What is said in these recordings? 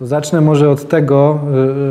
To zacznę może od tego,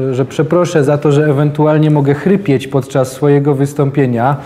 y, że przeproszę za to, że ewentualnie mogę chrypieć podczas swojego wystąpienia,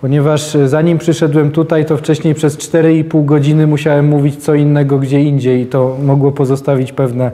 ponieważ zanim przyszedłem tutaj, to wcześniej przez 4,5 godziny musiałem mówić co innego gdzie indziej i to mogło pozostawić pewne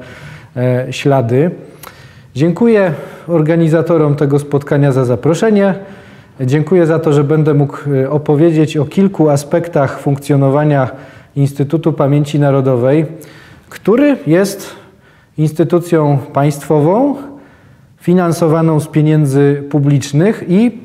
e, ślady. Dziękuję organizatorom tego spotkania za zaproszenie. Dziękuję za to, że będę mógł opowiedzieć o kilku aspektach funkcjonowania Instytutu Pamięci Narodowej, który jest instytucją państwową, finansowaną z pieniędzy publicznych i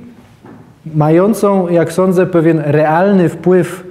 mającą, jak sądzę, pewien realny wpływ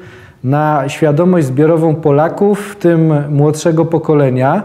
na świadomość zbiorową Polaków, w tym młodszego pokolenia,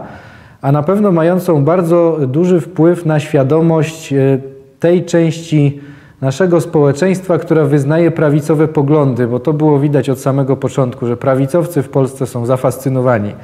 a na pewno mającą bardzo duży wpływ na świadomość e, tej części naszego społeczeństwa, która wyznaje prawicowe poglądy, bo to było widać od samego początku, że prawicowcy w Polsce są zafascynowani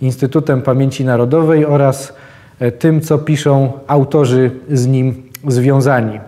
Instytutem Pamięci Narodowej oraz e, tym, co piszą autorzy z nim związani.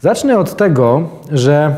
Zacznę od tego, że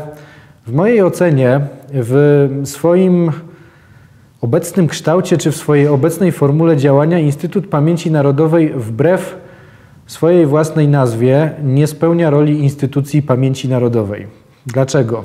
w mojej ocenie, w swoim obecnym kształcie czy w swojej obecnej formule działania Instytut Pamięci Narodowej wbrew swojej własnej nazwie nie spełnia roli instytucji pamięci narodowej. Dlaczego?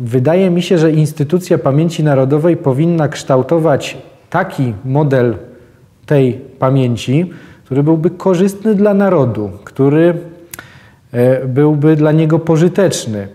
Wydaje mi się, że instytucja pamięci narodowej powinna kształtować taki model tej pamięci, który byłby korzystny dla narodu, który e, byłby dla niego pożyteczny.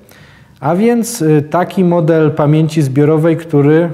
A więc e, taki model pamięci zbiorowej, który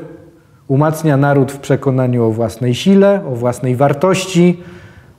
umacnia naród w przekonaniu o własnej sile, o własnej wartości,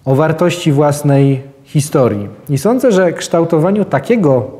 o wartości własnej historii. I sądzę, że kształtowaniu takiego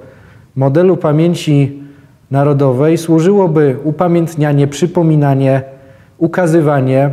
modelu pamięci narodowej służyłoby upamiętnianie, przypominanie, ukazywanie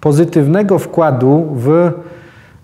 pozytywnego wkładu w,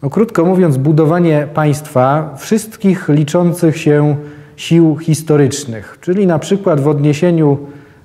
no krótko mówiąc, budowanie państwa wszystkich liczących się sił historycznych, czyli na przykład w odniesieniu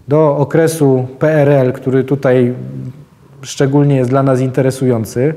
do okresu PRL, który tutaj szczególnie jest dla nas interesujący,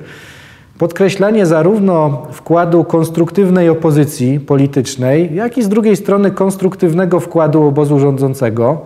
podkreślanie zarówno wkładu konstruktywnej opozycji politycznej, jak i z drugiej strony konstruktywnego wkładu obozu rządzącego,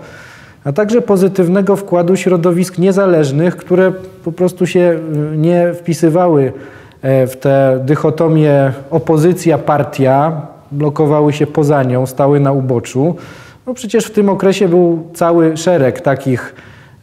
a także pozytywnego wkładu środowisk niezależnych, które po prostu się y, nie wpisywały e, w tę dychotomię opozycja-partia, blokowały się poza nią, stały na uboczu. No przecież w tym okresie był cały szereg takich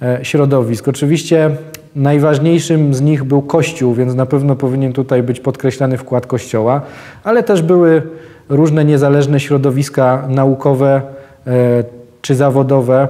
e, środowisk. Oczywiście najważniejszym z nich był Kościół, więc na pewno powinien tutaj być podkreślany wkład Kościoła, ale też były różne niezależne środowiska naukowe e, czy zawodowe,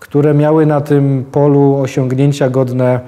które miały na tym polu osiągnięcia godne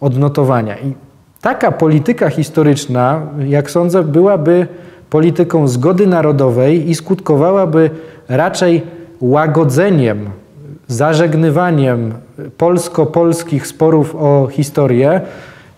odnotowania. I taka polityka historyczna, jak sądzę, byłaby polityką zgody narodowej i skutkowałaby raczej łagodzeniem, zażegnywaniem polsko-polskich sporów o historię,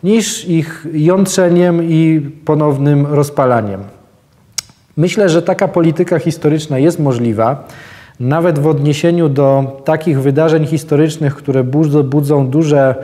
niż ich jątrzeniem i ponownym rozpalaniem. Myślę, że taka polityka historyczna jest możliwa nawet w odniesieniu do takich wydarzeń historycznych, które budzą duże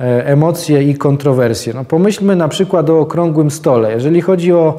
e, emocje i kontrowersje. No pomyślmy na przykład o okrągłym stole. Jeżeli chodzi o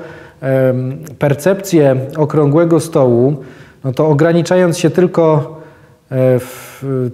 percepcję okrągłego stołu, no to ograniczając się tylko, e,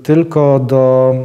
tylko do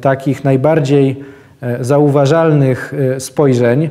takich najbardziej e, zauważalnych spojrzeń,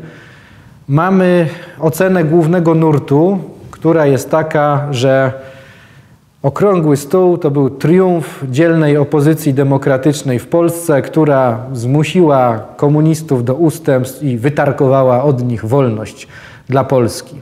mamy ocenę głównego nurtu, która jest taka, że Okrągły stół to był triumf dzielnej opozycji demokratycznej w Polsce, która zmusiła komunistów do ustępstw i wytarkowała od nich wolność dla Polski.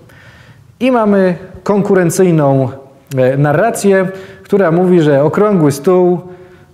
I mamy konkurencyjną e, narrację, która mówi, że okrągły stół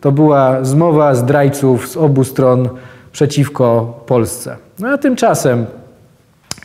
to była zmowa zdrajców z obu stron przeciwko Polsce. No a tymczasem,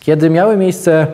kiedy miały miejsce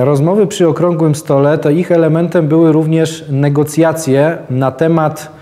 rozmowy przy okrągłym stole, to ich elementem były również negocjacje na temat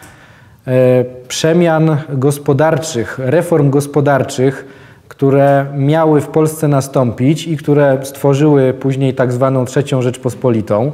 e, przemian gospodarczych, reform gospodarczych, które miały w Polsce nastąpić i które stworzyły później tak zwaną trzecią Rzeczpospolitą.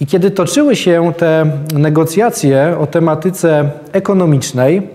I kiedy toczyły się te negocjacje o tematyce ekonomicznej,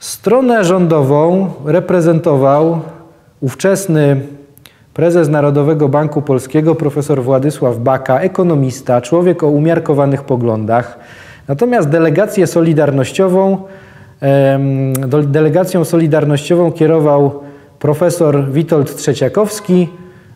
stronę rządową reprezentował ówczesny Prezes Narodowego Banku Polskiego profesor Władysław Baka, ekonomista, człowiek o umiarkowanych poglądach. Natomiast delegację solidarnościową, delegacją solidarnościową kierował profesor Witold Trzeciakowski,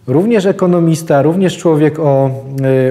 również ekonomista, również człowiek o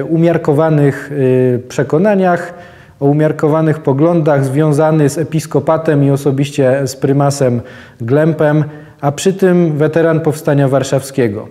y, umiarkowanych y, przekonaniach, o umiarkowanych poglądach, związany z episkopatem i osobiście z prymasem Glempem, a przy tym weteran powstania warszawskiego.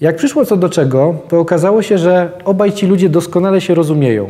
Jak przyszło co do czego, to okazało się, że obaj ci ludzie doskonale się rozumieją.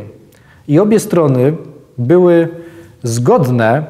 I obie strony były zgodne,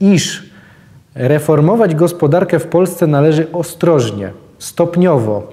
iż reformować gospodarkę w Polsce należy ostrożnie, stopniowo.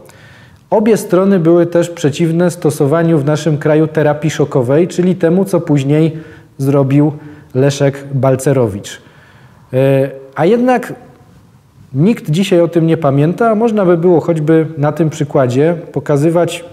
Obie strony były też przeciwne stosowaniu w naszym kraju terapii szokowej, czyli temu, co później zrobił Leszek Balcerowicz. E, a jednak nikt dzisiaj o tym nie pamięta, a można by było choćby na tym przykładzie pokazywać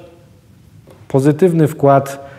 pozytywny wkład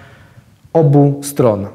obu stron.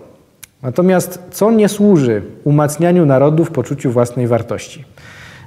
Natomiast co nie służy umacnianiu narodu w poczuciu własnej wartości?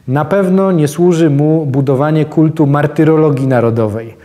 Na pewno nie służy mu budowanie kultu martyrologii narodowej,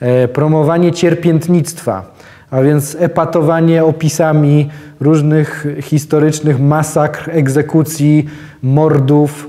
e, promowanie cierpiętnictwa, a więc epatowanie opisami różnych historycznych masakr, egzekucji, mordów,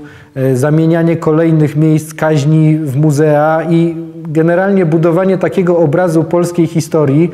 zamienianie kolejnych miejsc kaźni w muzea i generalnie budowanie takiego obrazu polskiej historii,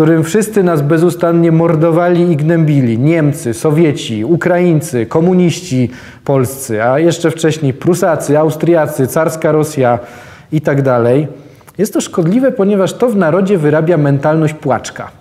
którym wszyscy nas bezustannie mordowali i gnębili. Niemcy, Sowieci, Ukraińcy, komuniści polscy, a jeszcze wcześniej Prusacy, Austriacy, carska Rosja i tak dalej. Jest to szkodliwe, ponieważ to w narodzie wyrabia mentalność płaczka.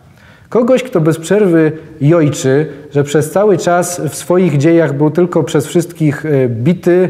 Kogoś, kto bez przerwy jojczy, że przez cały czas w swoich dziejach był tylko przez wszystkich e, bity,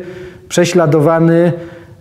prześladowany,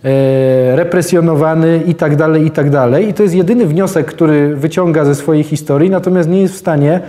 E, represjonowany i tak dalej, i tak. I to jest jedyny wniosek, który wyciąga ze swojej historii, natomiast nie jest w stanie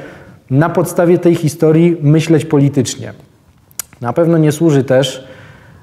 na podstawie tej historii myśleć politycznie. Na pewno nie służy też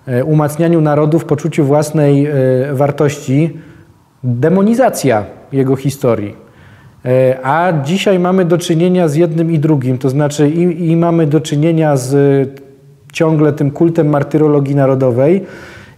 e, umacnianiu narodu w poczuciu własnej wartości demonizacja jego historii. A dzisiaj mamy do czynienia z jednym i drugim, to znaczy i, i mamy do czynienia z ciągle tym kultem martyrologii narodowej,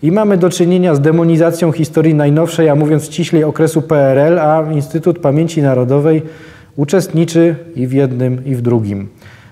i mamy do czynienia z demonizacją historii najnowszej, a mówiąc ściślej okresu PRL, a Instytut Pamięci Narodowej uczestniczy i w jednym, i w drugim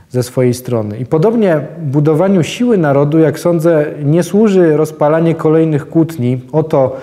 ze swojej strony. I podobnie budowaniu siły narodu, jak sądzę, nie służy rozpalanie kolejnych kłótni o to,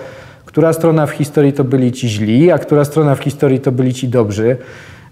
która strona w historii to byli ci źli, a która strona w historii to byli ci dobrzy.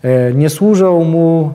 E, nie służą mu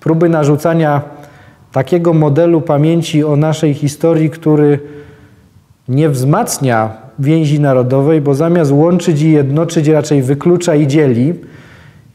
próby narzucania takiego modelu pamięci o naszej historii, który nie wzmacnia więzi narodowej, bo zamiast łączyć i jednoczyć, raczej wyklucza i dzieli.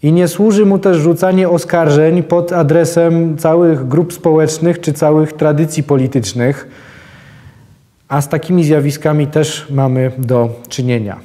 I nie służy mu też rzucanie oskarżeń pod adresem całych grup społecznych czy całych tradycji politycznych, a z takimi zjawiskami też mamy do czynienia.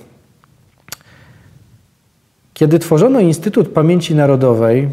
Kiedy tworzono Instytut Pamięci Narodowej,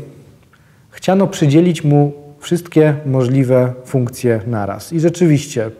chciano przydzielić mu wszystkie możliwe funkcje naraz. I rzeczywiście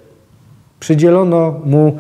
Przydzielono mu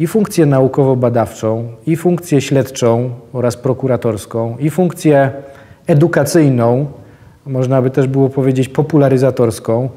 i funkcję naukowo-badawczą, i funkcję śledczą oraz prokuratorską, i funkcję edukacyjną, można by też było powiedzieć popularyzatorską.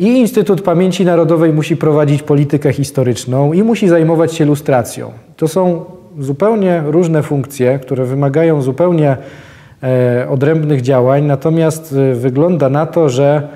I Instytut Pamięci Narodowej musi prowadzić politykę historyczną i musi zajmować się lustracją. To są zupełnie różne funkcje, które wymagają zupełnie e, odrębnych działań, natomiast e, wygląda na to, że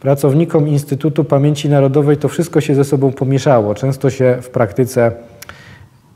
pracownikom Instytutu Pamięci Narodowej to wszystko się ze sobą pomieszało, często się w praktyce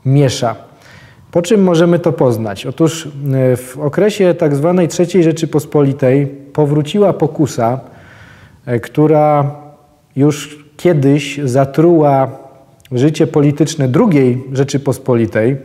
miesza. Po czym możemy to poznać? Otóż e, w okresie tak zwanej III Rzeczypospolitej powróciła pokusa, e, która już kiedyś zatruła życie polityczne II Rzeczypospolitej,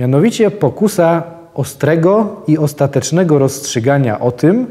mianowicie pokusa ostrego i ostatecznego rozstrzygania o tym,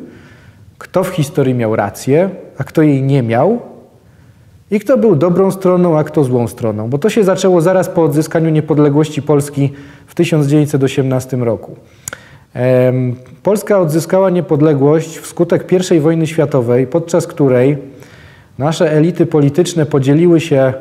kto w historii miał rację, a kto jej nie miał i kto był dobrą stroną, a kto złą stroną. Bo to się zaczęło zaraz po odzyskaniu niepodległości Polski w 1918 roku. Polska odzyskała niepodległość wskutek I wojny światowej, podczas której nasze elity polityczne podzieliły się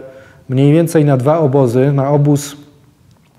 mniej więcej na dwa obozy, na obóz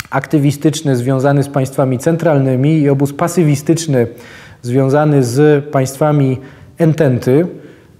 aktywistyczny związany z państwami centralnymi i obóz pasywistyczny związany z państwami ententy.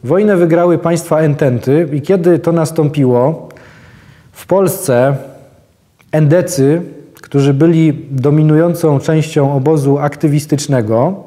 Wojnę wygrały państwa ententy i kiedy to nastąpiło, w Polsce endecy, którzy byli dominującą częścią obozu aktywistycznego,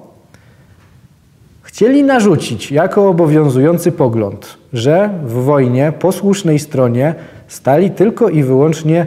chcieli narzucić jako obowiązujący pogląd, że w wojnie po słusznej stronie stali tylko i wyłącznie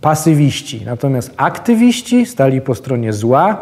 pasywiści. Natomiast aktywiści stali po stronie zła,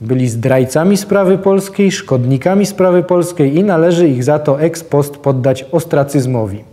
byli zdrajcami sprawy polskiej, szkodnikami sprawy polskiej i należy ich za to ex post poddać ostracyzmowi.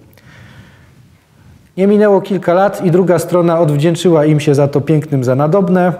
Nie minęło kilka lat i druga strona odwdzięczyła im się za to pięknym za nadobne.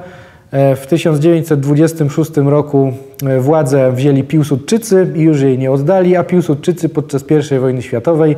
E, w 1926 roku e, władzę wzięli Piłsudczycy i już jej nie oddali, a Piłsudczycy podczas I wojny światowej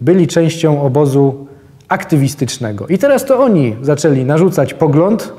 byli częścią obozu aktywistycznego. I teraz to oni zaczęli narzucać pogląd,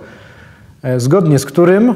e, zgodnie z którym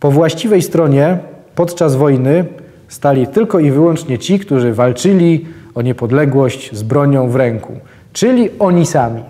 po właściwej stronie podczas wojny stali tylko i wyłącznie ci, którzy walczyli o niepodległość z bronią w ręku, czyli oni sami.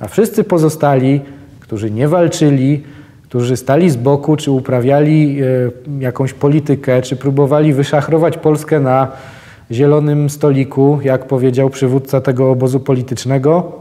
A wszyscy pozostali, którzy nie walczyli, którzy stali z boku, czy uprawiali e, jakąś politykę, czy próbowali wyszachrować Polskę na zielonym stoliku, jak powiedział przywódca tego obozu politycznego,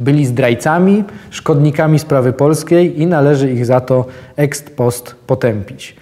byli zdrajcami, szkodnikami sprawy polskiej i należy ich za to ex post potępić.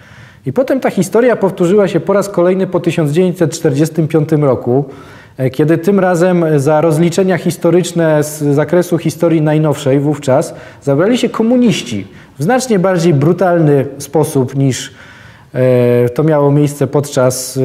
I potem ta historia powtórzyła się po raz kolejny po 1945 roku, kiedy tym razem za rozliczenia historyczne z zakresu historii najnowszej wówczas zabrali się komuniści w znacznie bardziej brutalny sposób niż e, to miało miejsce podczas e,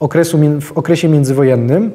okresu, w okresie międzywojennym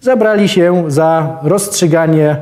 zabrali się za rozstrzyganie,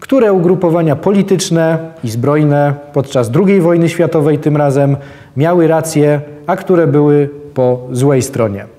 które ugrupowania polityczne i zbrojne podczas II wojny światowej tym razem miały rację, a które były po złej stronie.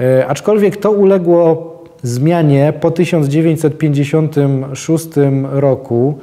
E, aczkolwiek to uległo zmianie po 1956 roku,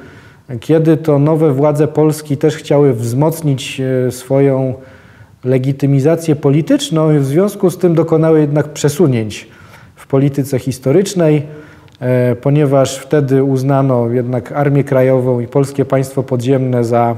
kiedy to nowe władze Polski też chciały wzmocnić e, swoją legitymizację polityczną i w związku z tym dokonały jednak przesunięć w polityce historycznej, e, ponieważ wtedy uznano jednak Armię Krajową i Polskie Państwo Podziemne za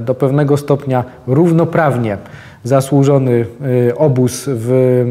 do pewnego stopnia równoprawnie zasłużony e, obóz w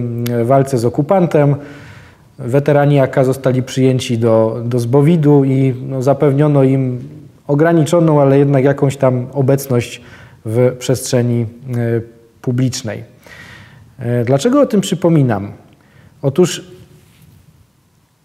walce z okupantem. Weterani AK zostali przyjęci do, do Zbowidu i no, zapewniono im ograniczoną, ale jednak jakąś tam obecność w przestrzeni publicznej. Dlaczego o tym przypominam? Otóż,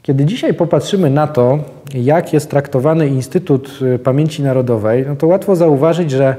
kiedy dzisiaj popatrzymy na to, jak jest traktowany Instytut y, Pamięci Narodowej, no to łatwo zauważyć, że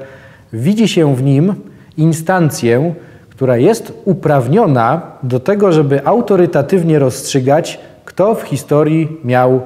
widzi się w nim instancję, która jest uprawniona do tego, żeby autorytatywnie rozstrzygać, kto w historii miał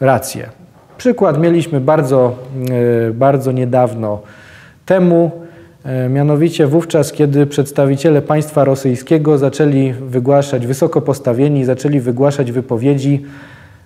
rację. Przykład mieliśmy bardzo, y, bardzo niedawno temu, E, mianowicie wówczas, kiedy przedstawiciele państwa rosyjskiego zaczęli wygłaszać, wysoko postawieni, zaczęli wygłaszać wypowiedzi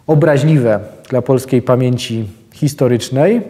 obraźliwe dla polskiej pamięci historycznej.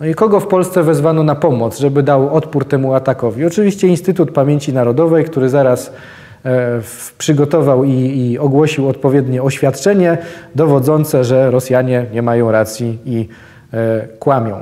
No i kogo w Polsce wezwano na pomoc, żeby dał odpór temu atakowi? Oczywiście Instytut Pamięci Narodowej, który zaraz e, przygotował i, i, ogłosił odpowiednie oświadczenie dowodzące, że Rosjanie nie mają racji i e, kłamią.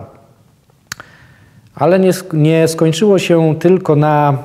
Ale nie, nie skończyło się tylko na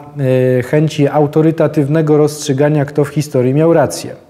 y, chęci autorytatywnego rozstrzygania, kto w historii miał rację.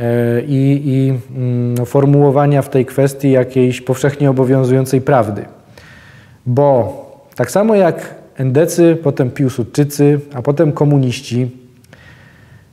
Y, I, i y, formułowania w tej kwestii jakiejś powszechnie obowiązującej prawdy. Bo tak samo jak endecy, potem piłsudczycy, a potem komuniści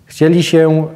chcieli się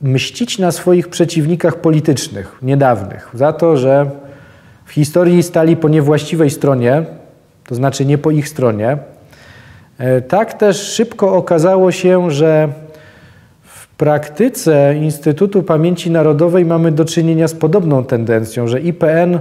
mścić na swoich przeciwnikach politycznych, niedawnych, za to, że w historii stali po niewłaściwej stronie, to znaczy nie po ich stronie. E, tak też szybko okazało się, że praktyce Instytutu Pamięci Narodowej mamy do czynienia z podobną tendencją, że IPN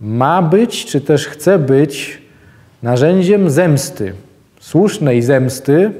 ma być, czy też chce być narzędziem zemsty, słusznej zemsty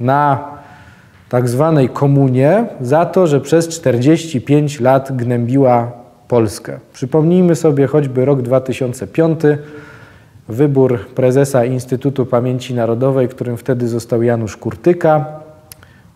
na tak zwanej komunie za to, że przez 45 lat gnębiła Polskę. Przypomnijmy sobie choćby rok 2005, wybór prezesa Instytutu Pamięci Narodowej, którym wtedy został Janusz Kurtyka,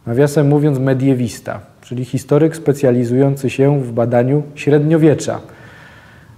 nawiasem mówiąc mediewista, czyli historyk specjalizujący się w badaniu średniowiecza.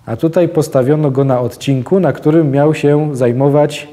A tutaj postawiono go na odcinku, na którym miał się zajmować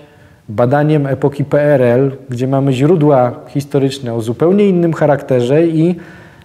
badaniem epoki PRL, gdzie mamy źródła historyczne o zupełnie innym charakterze i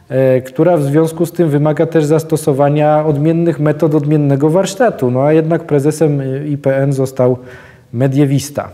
E, która w związku z tym wymaga też zastosowania odmiennych metod odmiennego warsztatu. No a jednak prezesem IPN został mediewista.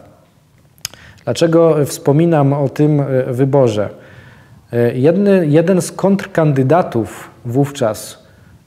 Dlaczego wspominam o tym e, wyborze? E, jedny, jeden z kontrkandydatów wówczas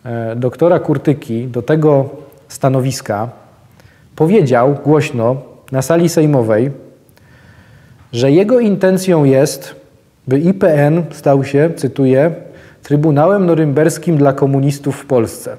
e, doktora Kurtyki do tego stanowiska, powiedział głośno na sali sejmowej, że jego intencją jest, by IPN stał się, cytuję, Trybunałem Norymberskim dla komunistów w Polsce.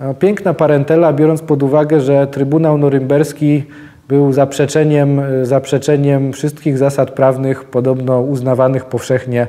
No, piękna parentela, biorąc pod uwagę, że Trybunał Norymberski był zaprzeczeniem, zaprzeczeniem wszystkich zasad prawnych, podobno uznawanych powszechnie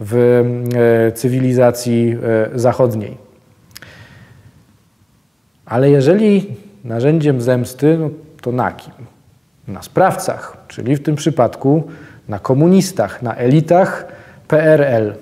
w e, cywilizacji e, zachodniej. Ale jeżeli narzędziem zemsty, no to na kim? Na sprawcach, czyli w tym przypadku na komunistach, na elitach PRL.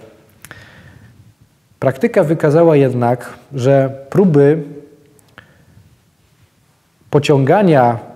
Praktyka wykazała jednak, że próby pociągania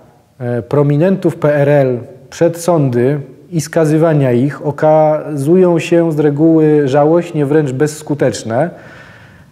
prominentów PRL przed sądy i skazywania ich okazują się z reguły żałośnie wręcz bezskuteczne,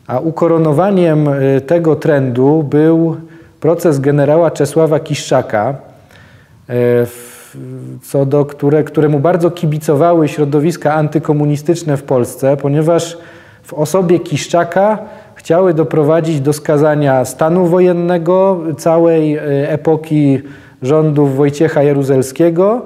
a ukoronowaniem e, tego trendu był proces generała Czesława Kiszczaka, e, co do które, któremu bardzo kibicowały środowiska antykomunistyczne w Polsce, ponieważ w osobie Kiszczaka chciały doprowadzić do skazania stanu wojennego, całej e, epoki rządów Wojciecha Jaruzelskiego,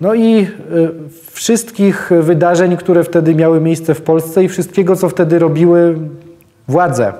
no i e, wszystkich wydarzeń, które wtedy miały miejsce w Polsce i wszystkiego, co wtedy robiły władze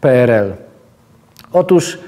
PRL. Otóż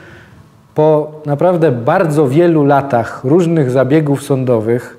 po naprawdę bardzo wielu latach różnych zabiegów sądowych,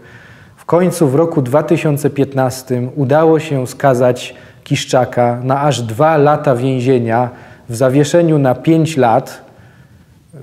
w końcu w roku 2015 udało się skazać Kiszczaka na aż dwa lata więzienia w zawieszeniu na pięć lat.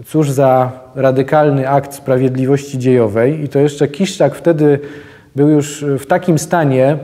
Cóż za radykalny akt sprawiedliwości dziejowej. I to jeszcze Kiszczak wtedy był już w takim stanie,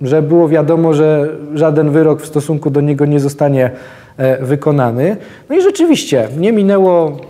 że było wiadomo, że żaden wyrok w stosunku do niego nie zostanie e, wykonany. No i rzeczywiście nie minęło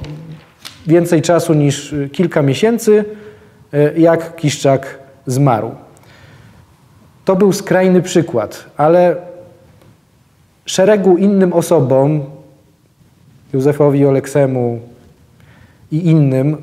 więcej czasu niż kilka miesięcy, e, jak Kiszczak zmarł. To był skrajny przykład, ale szeregu innym osobom, Józefowi Oleksemu i innym,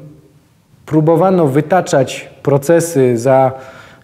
próbowano wytaczać procesy za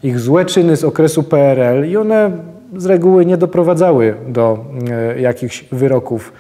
ich złe czyny z okresu PRL i one z reguły nie doprowadzały do e, jakichś wyroków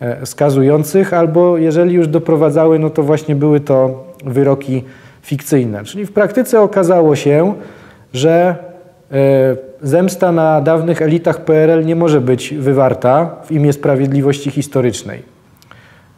e, skazujących, albo jeżeli już doprowadzały, no to właśnie były to wyroki fikcyjne. Czyli w praktyce okazało się, że E, zemsta na dawnych elitach PRL nie może być wywarta w imię sprawiedliwości historycznej.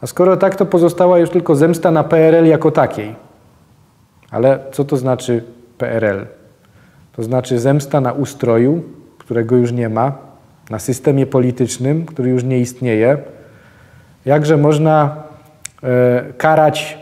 A skoro tak, to pozostała już tylko zemsta na PRL jako takiej. Ale co to znaczy PRL? To znaczy zemsta na ustroju, którego już nie ma, na systemie politycznym, który już nie istnieje. Jakże można e, karać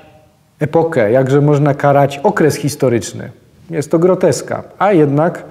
epokę, jakże można karać okres historyczny. Jest to groteska, a jednak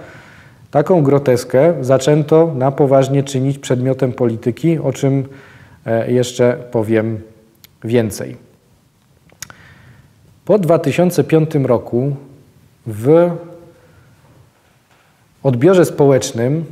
Taką groteskę zaczęto na poważnie czynić przedmiotem polityki, o czym e, jeszcze powiem więcej. Po 2005 roku w odbiorze społecznym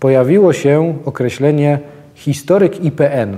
pojawiło się określenie historyk IPN,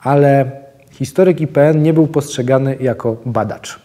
ale historyk IPN nie był postrzegany jako badacz.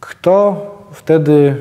Kto wtedy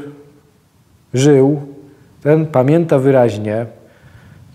żył, ten pamięta wyraźnie,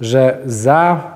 że za,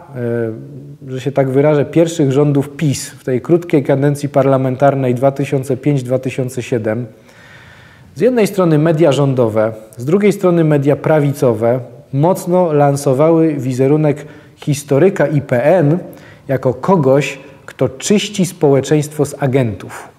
że się tak wyrażę, pierwszych rządów PiS w tej krótkiej kadencji parlamentarnej 2005-2007 z jednej strony media rządowe, z drugiej strony media prawicowe mocno lansowały wizerunek historyka IPN jako kogoś, kto czyści społeczeństwo z agentów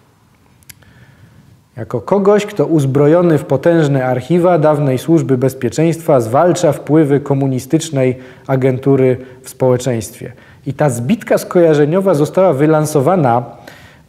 jako kogoś, kto uzbrojony w potężne archiwa dawnej służby bezpieczeństwa zwalcza wpływy komunistycznej agentury w społeczeństwie. I ta zbitka skojarzeniowa została wylansowana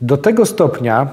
do tego stopnia,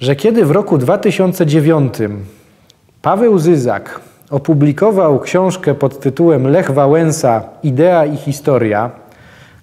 że kiedy w roku 2009 Paweł Zyzak opublikował książkę pod tytułem Lech Wałęsa Idea i historia,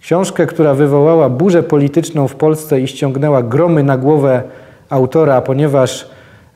książkę, która wywołała burzę polityczną w Polsce i ściągnęła gromy na głowę autora, ponieważ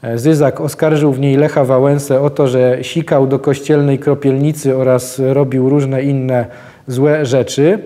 e, Zyzak oskarżył w niej Lecha Wałęsę o to, że sikał do kościelnej kropielnicy oraz robił różne inne złe rzeczy.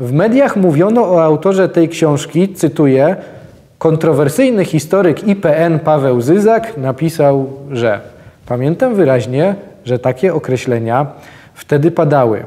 W mediach mówiono o autorze tej książki, cytuję, kontrowersyjny historyk IPN Paweł Zyzak napisał, że pamiętam wyraźnie, że takie określenia wtedy padały.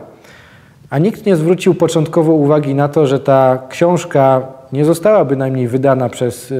A nikt nie zwrócił początkowo uwagi na to, że ta książka nie została bynajmniej wydana przez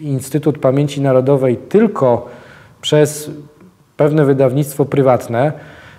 Instytut Pamięci Narodowej tylko przez pewne wydawnictwo prywatne.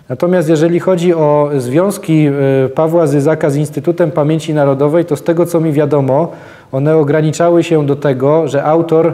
Natomiast jeżeli chodzi o związki y, Pawła Zyzaka z Instytutem Pamięci Narodowej, to z tego co mi wiadomo, one ograniczały się do tego, że autor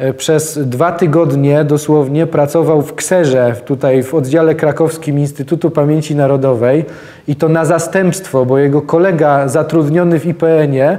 y, przez dwa tygodnie dosłownie pracował w Kserze, tutaj w oddziale krakowskim Instytutu Pamięci Narodowej i to na zastępstwo, bo jego kolega zatrudniony w IPN-ie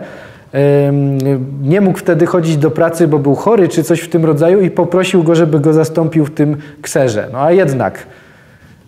nie mógł wtedy chodzić do pracy, bo był chory czy coś w tym rodzaju i poprosił go, żeby go zastąpił w tym kserze. No a jednak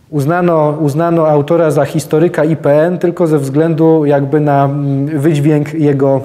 uznano, uznano autora za historyka IPN tylko ze względu jakby na mm, wydźwięk jego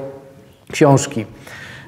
książki.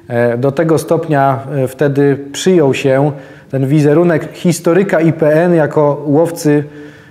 E, do tego stopnia e, wtedy przyjął się ten wizerunek historyka IPN jako łowcy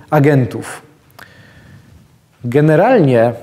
agentów. Generalnie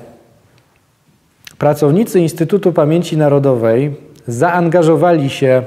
Pracownicy Instytutu Pamięci Narodowej zaangażowali się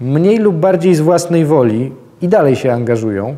mniej lub bardziej z własnej woli i dalej się angażują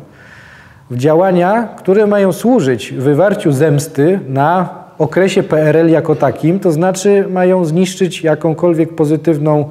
w działania, które mają służyć wywarciu zemsty na okresie PRL jako takim, to znaczy mają zniszczyć jakąkolwiek pozytywną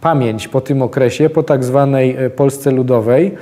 pamięć po tym okresie, po tak zwanej e, Polsce Ludowej.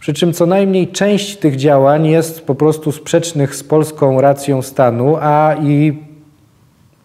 Przy czym co najmniej część tych działań jest po prostu sprzecznych z polską racją stanu, a i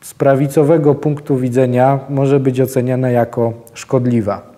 z prawicowego punktu widzenia może być oceniana jako szkodliwa.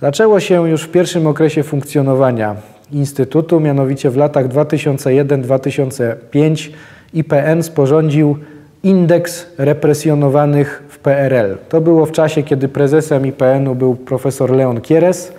Zaczęło się już w pierwszym okresie funkcjonowania Instytutu, mianowicie w latach 2001-2005 IPN sporządził indeks represjonowanych w PRL. To było w czasie, kiedy prezesem IPN-u był profesor Leon Kieres,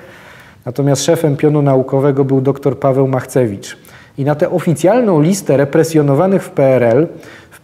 natomiast szefem pionu naukowego był dr Paweł Machcewicz. I na tę oficjalną listę represjonowanych w PRL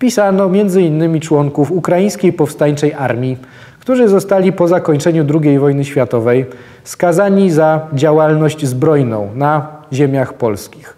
wpisano m.in. członków Ukraińskiej Powstańczej Armii, którzy zostali po zakończeniu II wojny światowej skazani za działalność zbrojną na ziemiach polskich.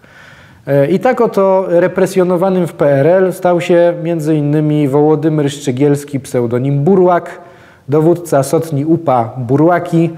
E, I tak oto represjonowanym w PRL stał się m.in. Wołodymyr Szczygielski, pseudonim Burłak, dowódca sotni UPA Burłaki,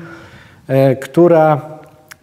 e, która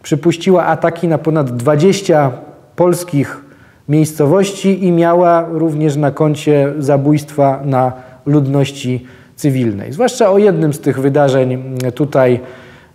przypuściła ataki na ponad 20 polskich miejscowości i miała również na koncie zabójstwa na ludności cywilnej. Zwłaszcza o jednym z tych wydarzeń tutaj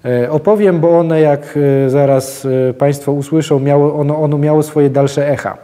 e, opowiem, bo one, jak e, zaraz e, Państwo usłyszą, miało, ono, ono miało swoje dalsze echa.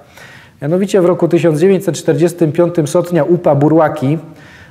Mianowicie w roku 1945 Sotnia UPA Burłaki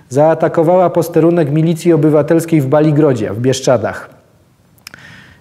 zaatakowała posterunek milicji obywatelskiej w Baligrodzie, w Bieszczadach.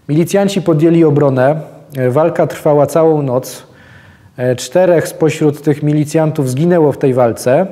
Milicjanci podjęli obronę, walka trwała całą noc. E, czterech spośród tych milicjantów zginęło w tej walce,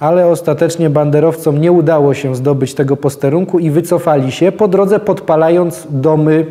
ale ostatecznie banderowcom nie udało się zdobyć tego posterunku i wycofali się, po drodze podpalając domy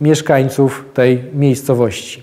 mieszkańców tej miejscowości.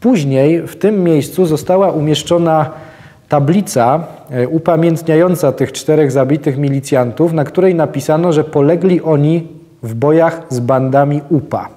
Później w tym miejscu została umieszczona tablica e, upamiętniająca tych czterech zabitych milicjantów, na której napisano, że polegli oni w bojach z bandami UPA.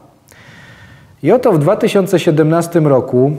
I oto w 2017 roku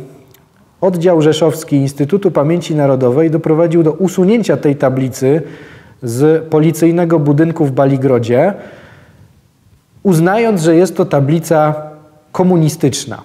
Oddział Rzeszowski Instytutu Pamięci Narodowej doprowadził do usunięcia tej tablicy z policyjnego budynku w Baligrodzie, uznając, że jest to tablica komunistyczna.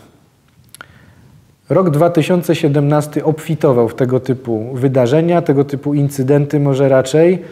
Rok 2017 obfitował w tego typu wydarzenia, tego typu incydenty może raczej.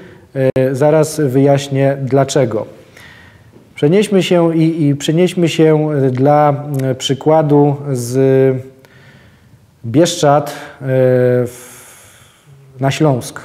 E, zaraz wyjaśnię dlaczego. Przenieśmy się i, i przenieśmy się dla e, przykładu z Bieszczad e, na Śląsk.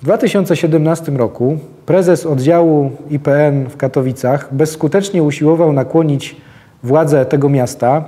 W 2017 roku prezes oddziału IPN w Katowicach bezskutecznie usiłował nakłonić władze tego miasta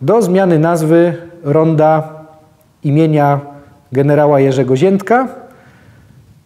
do zmiany nazwy ronda imienia generała Jerzego Ziętka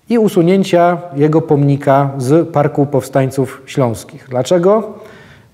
i usunięcia jego pomnika z Parku Powstańców Śląskich. Dlaczego?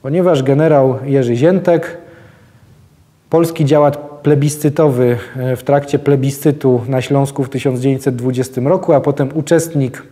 Ponieważ generał Jerzy Ziętek Polski działacz plebiscytowy e, w trakcie plebiscytu na Śląsku w 1920 roku, a potem uczestnik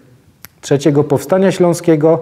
trzeciego powstania śląskiego.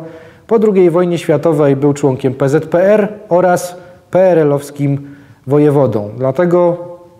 Po II wojnie światowej był członkiem PZPR oraz PRL-owskim wojewodą. Dlatego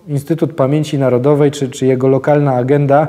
Instytut Pamięci Narodowej czy, czy jego lokalna agenda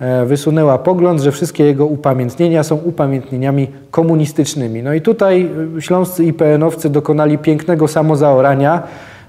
e, wysunęła pogląd, że wszystkie jego upamiętnienia są upamiętnieniami komunistycznymi. No i tutaj e, śląscy IPN-owcy dokonali pięknego samozaorania,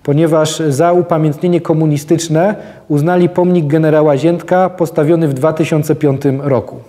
ponieważ za upamiętnienie komunistyczne uznali pomnik generała Ziętka postawiony w 2005 roku.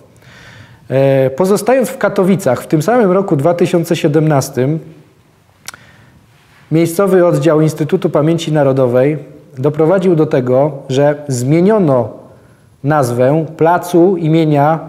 E, pozostając w Katowicach, w tym samym roku 2017 miejscowy oddział Instytutu Pamięci Narodowej doprowadził do tego, że zmieniono nazwę placu imienia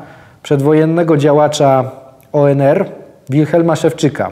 przedwojennego działacza ONR Wilhelma Szewczyka.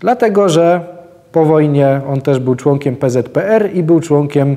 Dlatego, że po wojnie on też był członkiem PZPR i był członkiem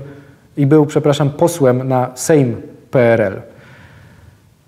i był, przepraszam, posłem na Sejm PRL.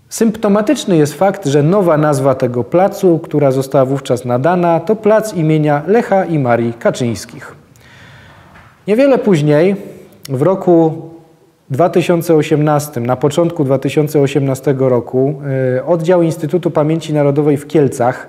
Symptomatyczny jest fakt, że nowa nazwa tego placu, która została wówczas nadana, to plac imienia Lecha i Marii Kaczyńskich. Niewiele później, w roku 2018, na początku 2018 roku, y, oddział Instytutu Pamięci Narodowej w Kielcach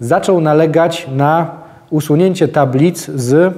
zaczął nalegać na usunięcie tablic z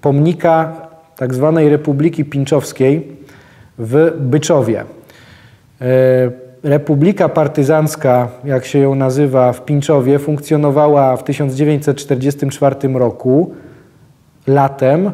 pomnika tzw. Tak Republiki Pinczowskiej w Byczowie. Y, Republika Partyzancka, jak się ją nazywa w Pinczowie, funkcjonowała w 1944 roku latem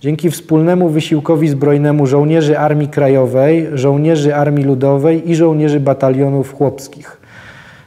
dzięki wspólnemu wysiłkowi zbrojnemu żołnierzy Armii Krajowej, żołnierzy Armii Ludowej i żołnierzy batalionów chłopskich.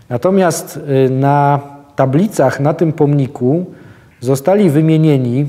Natomiast y, na tablicach na tym pomniku zostali wymienieni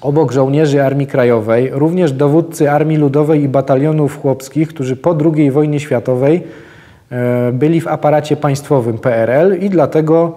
obok żołnierzy Armii Krajowej, również dowódcy Armii Ludowej i batalionów chłopskich, którzy po II wojnie światowej e, byli w aparacie państwowym PRL i dlatego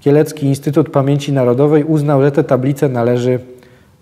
Kielecki Instytut Pamięci Narodowej uznał, że te tablice należy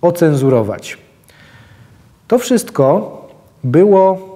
ocenzurować. To wszystko było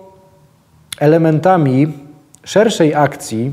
elementami szerszej akcji,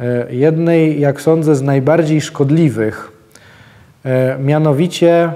e, jednej, jak sądzę, z najbardziej szkodliwych mianowicie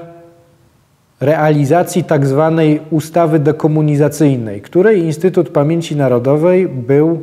realizacji tak zwanej ustawy dekomunizacyjnej, której Instytut Pamięci Narodowej był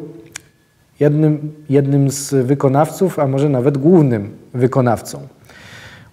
jednym, jednym z wykonawców, a może nawet głównym wykonawcą.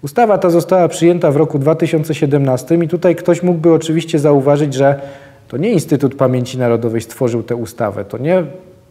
Ustawa ta została przyjęta w roku 2017 i tutaj ktoś mógłby oczywiście zauważyć, że to nie Instytut Pamięci Narodowej stworzył tę ustawę, to nie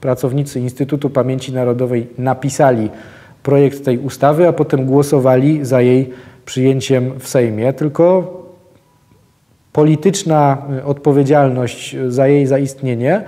pracownicy Instytutu Pamięci Narodowej napisali projekt tej ustawy, a potem głosowali za jej przyjęciem w Sejmie, tylko polityczna y, odpowiedzialność za jej zaistnienie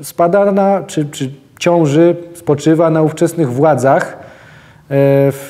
y, spada na, czy, czy ciąży, spoczywa na ówczesnych władzach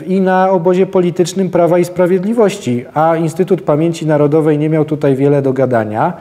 i na obozie politycznym Prawa i Sprawiedliwości, a Instytut Pamięci Narodowej nie miał tutaj wiele do gadania,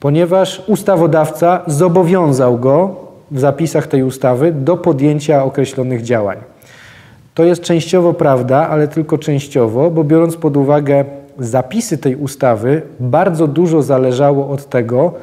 ponieważ ustawodawca zobowiązał go w zapisach tej ustawy do podjęcia określonych działań. To jest częściowo prawda, ale tylko częściowo, bo biorąc pod uwagę zapisy tej ustawy, bardzo dużo zależało od tego,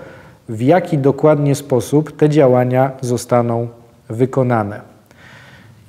w jaki dokładnie sposób te działania zostaną wykonane.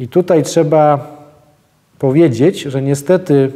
I tutaj trzeba powiedzieć, że niestety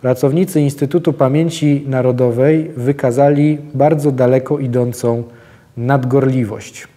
pracownicy Instytutu Pamięci Narodowej wykazali bardzo daleko idącą nadgorliwość.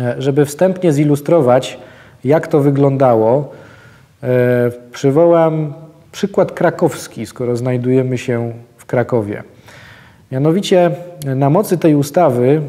E, żeby wstępnie zilustrować, jak to wyglądało, przywołam przykład krakowski, skoro znajdujemy się w Krakowie. Mianowicie na mocy tej ustawy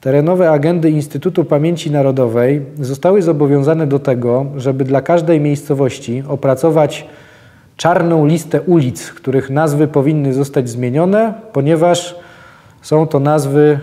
terenowe agendy Instytutu Pamięci Narodowej zostały zobowiązane do tego, żeby dla każdej miejscowości opracować czarną listę ulic, których nazwy powinny zostać zmienione, ponieważ są to nazwy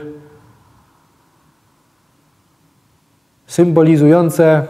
symbolizujące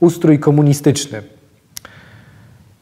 ustrój komunistyczny.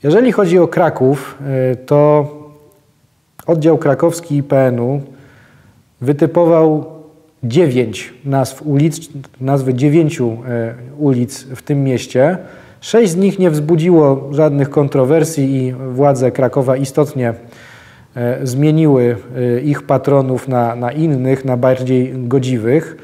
Jeżeli chodzi o Kraków, y, to oddział krakowski IPN-u wytypował dziewięć nazw ulic, nazwy dziewięciu y, ulic w tym mieście. Sześć z nich nie wzbudziło żadnych kontrowersji i władze Krakowa istotnie y, zmieniły ich patronów na, na innych, na bardziej godziwych.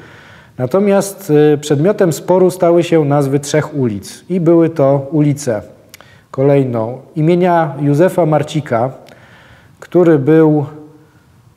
Natomiast przedmiotem sporu stały się nazwy trzech ulic i były to ulice kolejną imienia Józefa Marcika, który był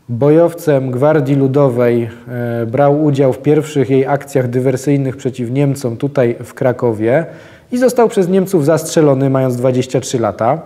bojowcem Gwardii Ludowej, e, brał udział w pierwszych jej akcjach dywersyjnych przeciw Niemcom tutaj w Krakowie i został przez Niemców zastrzelony mając 23 lata.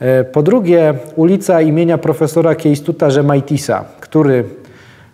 E, po drugie ulica imienia profesora Keistuta Żemajtisa, który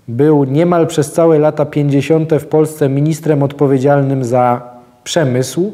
był niemal przez całe lata 50. w Polsce ministrem odpowiedzialnym za przemysł,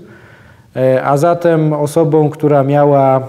a zatem osobą, która miała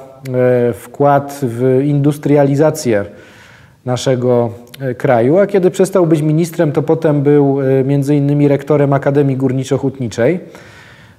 wkład w industrializację naszego kraju, a kiedy przestał być ministrem, to potem był między innymi rektorem Akademii Górniczo-Hutniczej.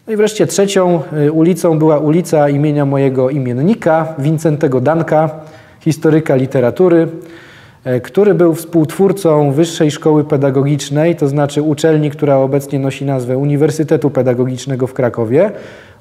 No i wreszcie trzecią ulicą była ulica imienia mojego imiennika, Wincentego Danka, historyka literatury, E, który był współtwórcą Wyższej Szkoły Pedagogicznej, to znaczy uczelni, która obecnie nosi nazwę Uniwersytetu Pedagogicznego w Krakowie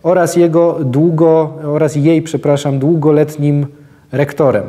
oraz, jego długo, oraz jej, przepraszam, długoletnim rektorem.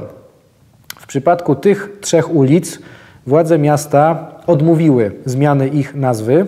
W przypadku tych trzech ulic władze miasta odmówiły zmiany ich nazwy,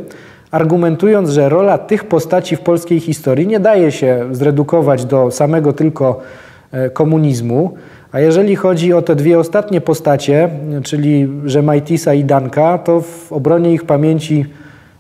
argumentując, że rola tych postaci w polskiej historii nie daje się zredukować do samego tylko e, komunizmu, a jeżeli chodzi o te dwie ostatnie postacie, czyli Żemajtisa i Danka, to w obronie ich pamięci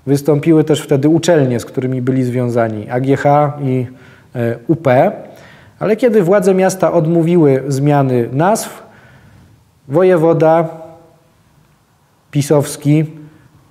wystąpiły też wtedy uczelnie, z którymi byli związani, AGH i e, UP. Ale kiedy władze miasta odmówiły zmiany nazw, wojewoda pisowski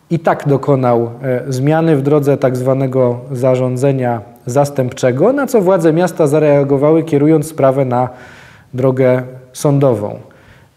i tak dokonał e, zmiany w drodze tak zwanego zarządzenia zastępczego, na co władze miasta zareagowały, kierując sprawę na drogę sądową.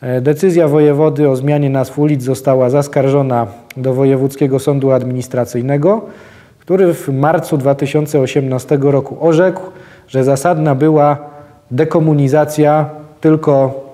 E, decyzja wojewody o zmianie nazw ulic została zaskarżona do Wojewódzkiego Sądu Administracyjnego, który w marcu 2018 roku orzekł, że zasadna była dekomunizacja tylko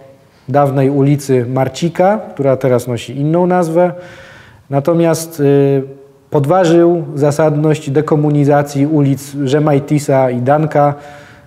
dawnej ulicy Marcika, która teraz nosi inną nazwę, natomiast y, podważył zasadność dekomunizacji ulic Rzemajtisa i Danka,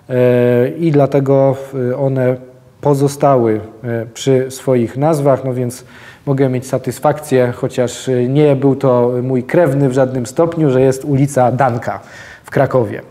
E, i dlatego e, one pozostały e, przy swoich nazwach, no więc mogę mieć satysfakcję, chociaż nie był to mój krewny w żadnym stopniu, że jest ulica Danka w Krakowie.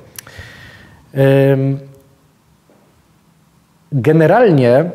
Generalnie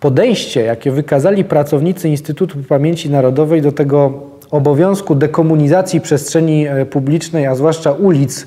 podejście, jakie wykazali pracownicy Instytutu Pamięci Narodowej do tego obowiązku dekomunizacji przestrzeni publicznej, a zwłaszcza ulic, E,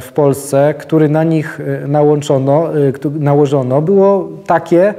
w Polsce, który na nich e, nałączono, e, nałożono, było takie,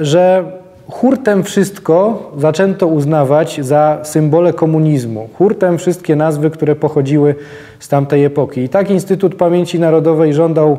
że hurtem wszystko zaczęto uznawać za symbole komunizmu. Hurtem wszystkie nazwy, które pochodziły z tamtej epoki. I tak Instytut Pamięci Narodowej żądał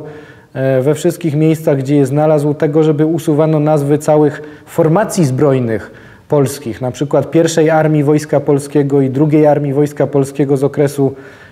we wszystkich miejscach, gdzie je znalazł, tego, żeby usuwano nazwy całych formacji zbrojnych polskich, na przykład pierwszej Armii Wojska Polskiego i drugiej Armii Wojska Polskiego z okresu E,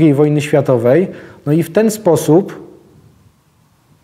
II wojny światowej. No i w ten sposób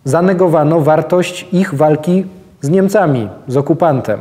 zanegowano wartość ich walki z Niemcami, z okupantem.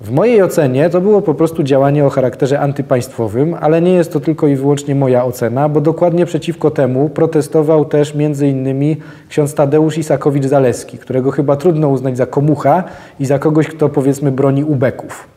W mojej ocenie to było po prostu działanie o charakterze antypaństwowym, ale nie jest to tylko i wyłącznie moja ocena, bo dokładnie przeciwko temu protestował też innymi ksiądz Tadeusz Isakowicz-Zaleski, którego chyba trudno uznać za komucha i za kogoś, kto powiedzmy broni ubeków.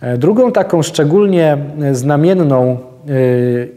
E, drugą taką szczególnie znamienną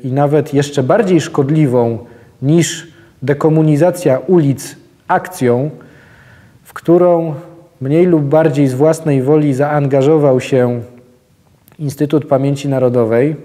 i nawet jeszcze bardziej szkodliwą niż dekomunizacja ulic akcją, w którą mniej lub bardziej z własnej woli zaangażował się Instytut Pamięci Narodowej,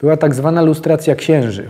była tak zwana lustracja księży.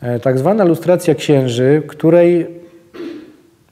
E, tak zwana lustracja księży, której,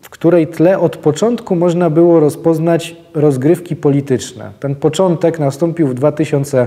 w której tle od początku można było rozpoznać rozgrywki polityczne. Ten początek nastąpił w 2000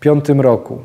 2005 roku.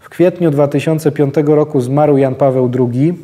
W kwietniu 2005 roku zmarł Jan Paweł II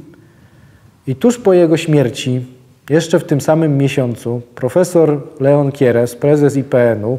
i tuż po jego śmierci, jeszcze w tym samym miesiącu, profesor Leon Kieres, prezes IPN-u,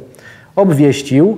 obwieścił,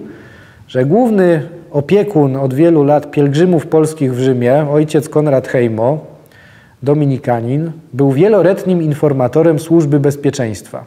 że główny opiekun od wielu lat pielgrzymów polskich w Rzymie, ojciec Konrad Hejmo, dominikanin, był wieloletnim informatorem służby bezpieczeństwa,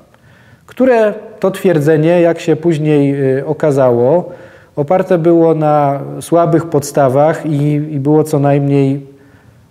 które to twierdzenie, jak się później y, okazało, oparte było na słabych podstawach i, i było co najmniej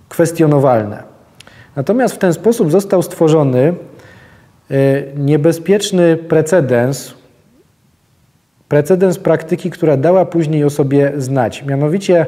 kwestionowalne. Natomiast w ten sposób został stworzony e, niebezpieczny precedens, precedens praktyki, która dała później o sobie znać. Mianowicie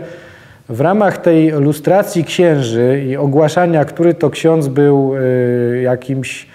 w ramach tej lustracji księży i ogłaszania, który to ksiądz był e, jakimś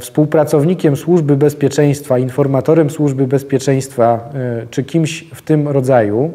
współpracownikiem służby bezpieczeństwa, informatorem służby bezpieczeństwa e, czy kimś w tym rodzaju,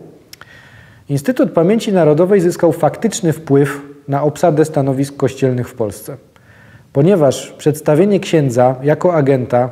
Instytut Pamięci Narodowej zyskał faktyczny wpływ na obsadę stanowisk kościelnych w Polsce, ponieważ przedstawienie księdza jako agenta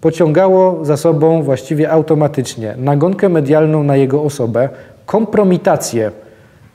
pociągało za sobą właściwie automatycznie nagonkę medialną na jego osobę, kompromitację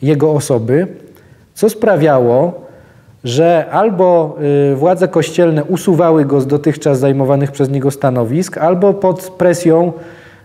jego osoby, co sprawiało, że albo y, władze kościelne usuwały go z dotychczas zajmowanych przez niego stanowisk, albo pod presją,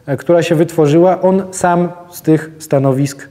e, która się wytworzyła, on sam z tych stanowisk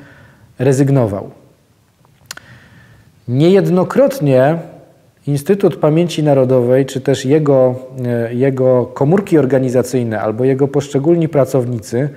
rezygnował. Niejednokrotnie Instytut Pamięci Narodowej, czy też jego, e, jego komórki organizacyjne albo jego poszczególni pracownicy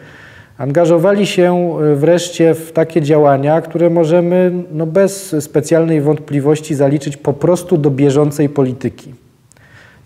angażowali się e, wreszcie w takie działania, które możemy no bez specjalnej wątpliwości zaliczyć po prostu do bieżącej polityki.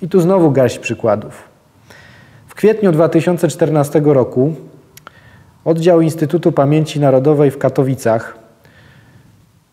I tu znowu garść przykładów. W kwietniu 2014 roku oddział Instytutu Pamięci Narodowej w Katowicach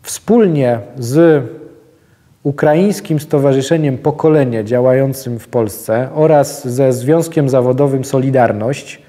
wspólnie z Ukraińskim Stowarzyszeniem Pokolenie działającym w Polsce oraz ze Związkiem Zawodowym Solidarność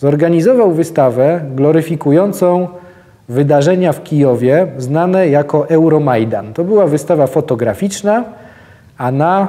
zorganizował wystawę gloryfikującą wydarzenia w Kijowie znane jako Euromajdan. To była wystawa fotograficzna, a na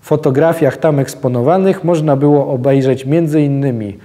fotografiach tam eksponowanych można było obejrzeć między innymi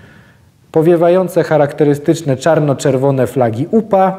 powiewające charakterystyczne czarno-czerwone flagi UPA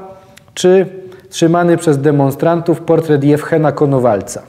czy trzymany przez demonstrantów portret Jewchena Konowalca.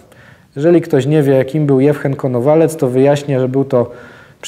Jeżeli ktoś nie wie, jakim był Jewchen Konowalec, to wyjaśnię, że był to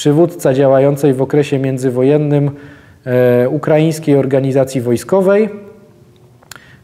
przywódca działającej w okresie międzywojennym e, ukraińskiej organizacji wojskowej,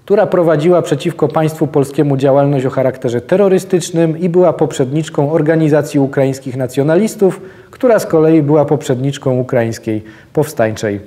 która prowadziła przeciwko państwu polskiemu działalność o charakterze terrorystycznym i była poprzedniczką organizacji ukraińskich nacjonalistów, która z kolei była poprzedniczką ukraińskiej powstańczej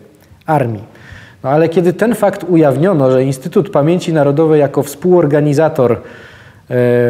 armii. No ale kiedy ten fakt ujawniono, że Instytut Pamięci Narodowej jako współorganizator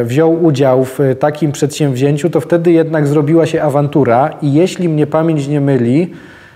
wziął udział w takim przedsięwzięciu, to wtedy jednak zrobiła się awantura i jeśli mnie pamięć nie myli,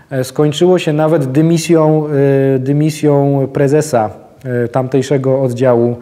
e, skończyło się nawet dymisją, e, dymisją prezesa tamtejszego oddziału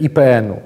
IPN-u.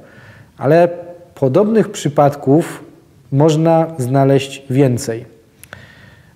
Ale podobnych przypadków można znaleźć więcej.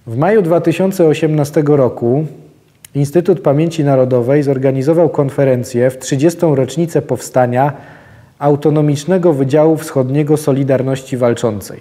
W maju 2018 roku Instytut Pamięci Narodowej zorganizował konferencję w 30. rocznicę powstania Autonomicznego Wydziału Wschodniego Solidarności Walczącej.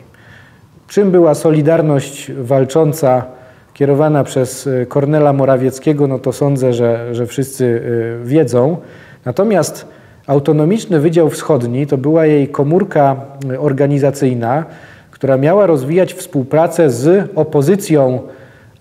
Czym była Solidarność Walcząca kierowana przez y, Kornela Morawieckiego, no to sądzę, że, że wszyscy y, wiedzą. Natomiast Autonomiczny Wydział Wschodni to była jej komórka y, organizacyjna, która miała rozwijać współpracę z opozycją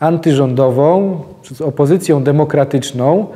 antyrządową, z opozycją demokratyczną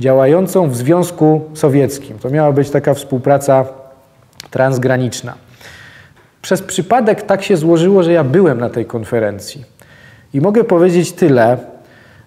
działającą w Związku Sowieckim. To miała być taka współpraca transgraniczna. Przez przypadek tak się złożyło, że ja byłem na tej konferencji. I mogę powiedzieć tyle,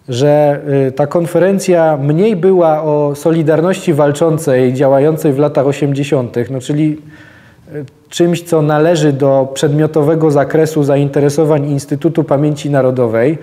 że y, ta konferencja mniej była o Solidarności Walczącej działającej w latach 80., no czyli y, czymś, co należy do przedmiotowego zakresu zainteresowań Instytutu Pamięci Narodowej,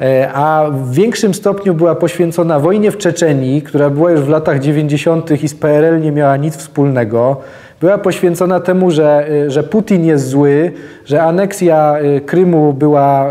E, a w większym stopniu była poświęcona wojnie w Czeczenii, która była już w latach 90. i z PRL nie miała nic wspólnego. Była poświęcona temu, że, e, że Putin jest zły, że aneksja e, Krymu była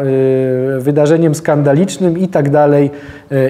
wydarzeniem skandalicznym i tak dalej,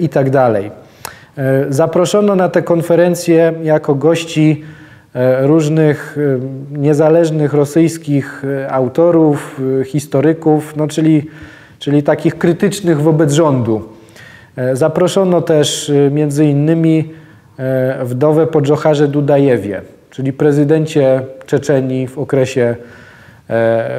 i tak dalej. Zaproszono na tę konferencję jako gości różnych niezależnych rosyjskich autorów, historyków, no czyli czyli takich krytycznych wobec rządu. Zaproszono też między innymi wdowę po Dżocharze Dudajewie, czyli prezydencie Czeczenii w okresie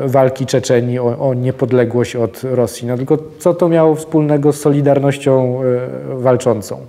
walki Czeczenii o, o, niepodległość od Rosji. No tylko co to miało wspólnego z Solidarnością walczącą?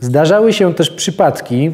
Zdarzały się też przypadki,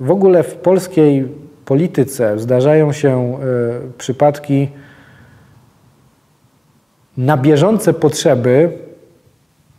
w ogóle w polskiej polityce zdarzają się e, przypadki na bieżące potrzeby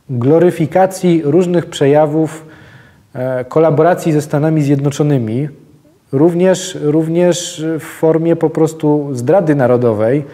gloryfikacji różnych przejawów e, kolaboracji ze Stanami Zjednoczonymi, również, również w formie po prostu zdrady narodowej.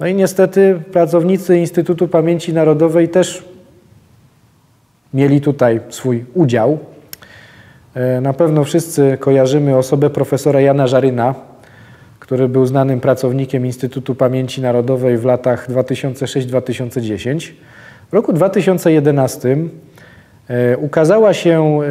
No i niestety pracownicy Instytutu Pamięci Narodowej też mieli tutaj swój udział. E, na pewno wszyscy kojarzymy osobę profesora Jana Żaryna, który był znanym pracownikiem Instytutu Pamięci Narodowej w latach 2006-2010. W roku 2011 e, ukazała się e,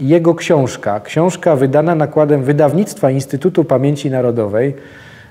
jego książka, książka wydana nakładem wydawnictwa Instytutu Pamięci Narodowej,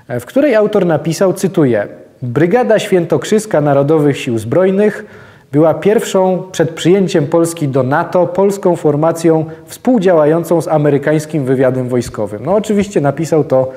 w której autor napisał, cytuję, Brygada Świętokrzyska Narodowych Sił Zbrojnych była pierwszą przed przyjęciem Polski do NATO polską formacją współdziałającą z amerykańskim wywiadem wojskowym. No oczywiście napisał to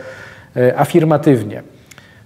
e, afirmatywnie.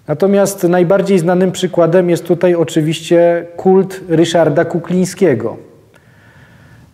Natomiast najbardziej znanym przykładem jest tutaj oczywiście kult Ryszarda Kuklińskiego.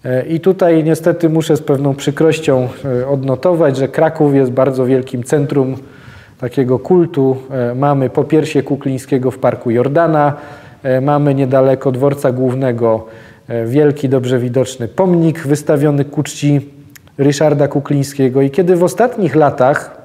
E, I tutaj niestety muszę z pewną przykrością e, odnotować, że Kraków jest bardzo wielkim centrum takiego kultu. Mamy popiersie Kuklińskiego w Parku Jordana, E, mamy niedaleko dworca głównego e, wielki, dobrze widoczny pomnik wystawiony ku czci Ryszarda Kuklińskiego. I kiedy w ostatnich latach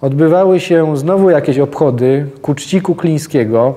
odbywały się znowu jakieś obchody ku czci Kuklińskiego,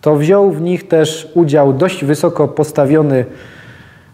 to wziął w nich też udział dość wysoko postawiony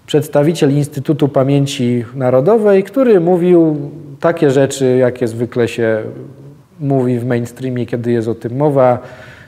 przedstawiciel Instytutu Pamięci Narodowej, który mówił takie rzeczy, jakie zwykle się mówi w mainstreamie, kiedy jest o tym mowa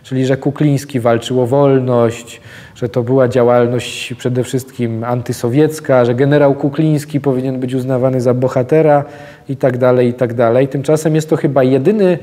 czyli że Kukliński walczył o wolność, że to była działalność przede wszystkim antysowiecka, że generał Kukliński powinien być uznawany za bohatera i tak dalej, i tak. Tymczasem jest to chyba jedyny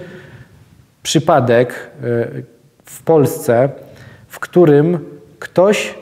przypadek e, w Polsce, w którym ktoś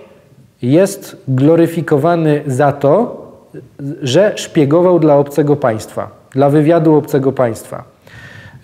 jest gloryfikowany za to, że szpiegował dla obcego państwa, dla wywiadu obcego państwa.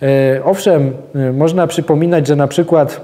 E, owszem, e, można przypominać, że na przykład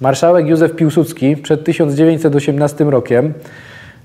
Marszałek Józef Piłsudski przed 1918 rokiem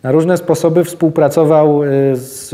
na różne sposoby współpracował y, z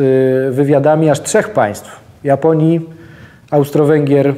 wywiadami aż trzech państw: Japonii, Austro-Węgier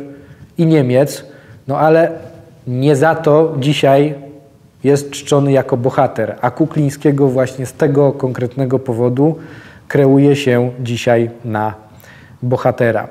i Niemiec. No ale nie za to dzisiaj jest czczony jako bohater, a Kuklińskiego właśnie z tego konkretnego powodu kreuje się dzisiaj na bohatera.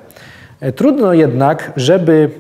E, trudno jednak, żeby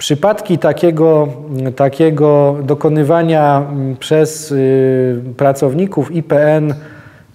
Przypadki takiego, takiego dokonywania mm, przez y, pracowników IPN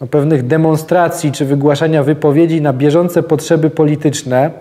no, pewnych demonstracji czy wygłaszania wypowiedzi na bieżące potrzeby polityczne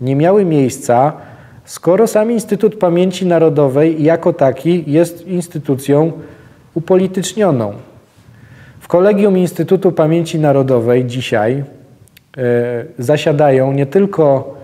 nie miały miejsca, skoro sam Instytut Pamięci Narodowej jako taki jest instytucją upolitycznioną. W kolegium Instytutu Pamięci Narodowej dzisiaj y, zasiadają nie tylko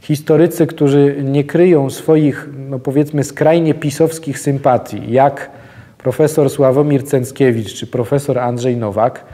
historycy, którzy nie kryją swoich, no powiedzmy, skrajnie pisowskich sympatii, jak profesor Sławomir Cęckiewicz czy profesor Andrzej Nowak,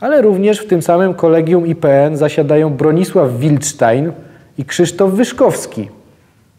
ale również w tym samym kolegium IPN zasiadają Bronisław Wildstein i Krzysztof Wyszkowski.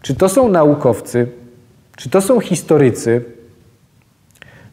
Czy to są naukowcy? Czy to są historycy?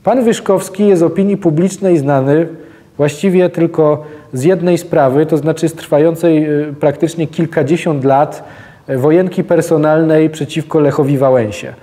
Pan Wyszkowski jest opinii publicznej znany właściwie tylko z jednej sprawy, to znaczy z trwającej y, praktycznie kilkadziesiąt lat wojenki personalnej przeciwko Lechowi Wałęsie.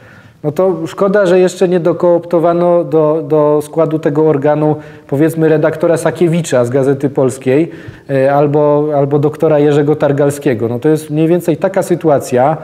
No to szkoda, że jeszcze nie dokooptowano do, do składu tego organu powiedzmy redaktora Sakiewicza z Gazety Polskiej e, albo, albo doktora Jerzego Targalskiego. No to jest mniej więcej taka sytuacja,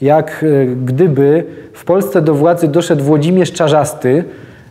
jak e, gdyby w Polsce do władzy doszedł Włodzimierz Czarzasty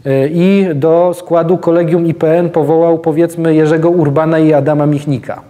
e, i do składu kolegium IPN powołał powiedzmy Jerzego Urbana i Adama Michnika.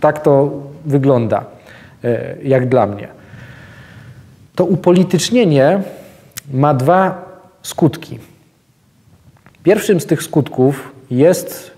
Tak to wygląda. E, jak dla mnie. To upolitycznienie ma dwa skutki. Pierwszym z tych skutków jest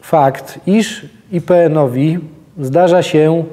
fakt, iż IPN-owi zdarza się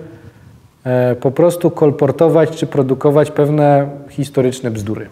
po prostu kolportować czy produkować pewne historyczne bzdury.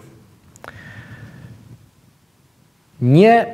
Nie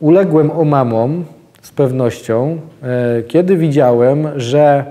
uległem omamom z pewnością, e, kiedy widziałem, że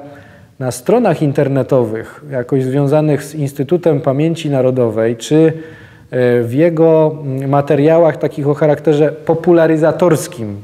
na stronach internetowych, jakoś związanych z Instytutem Pamięci Narodowej, czy e, w jego materiałach takich o charakterze popularyzatorskim,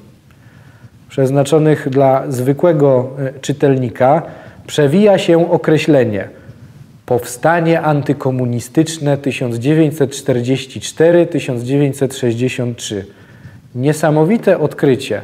przeznaczonych dla zwykłego e, czytelnika, przewija się określenie Powstanie antykomunistyczne 1944-1963. Niesamowite odkrycie.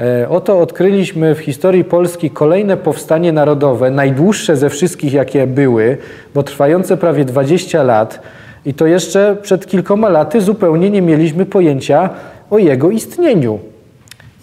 E, oto odkryliśmy w historii Polski kolejne powstanie narodowe, najdłuższe ze wszystkich, jakie były, bo trwające prawie 20 lat. I to jeszcze przed kilkoma laty zupełnie nie mieliśmy pojęcia o jego istnieniu.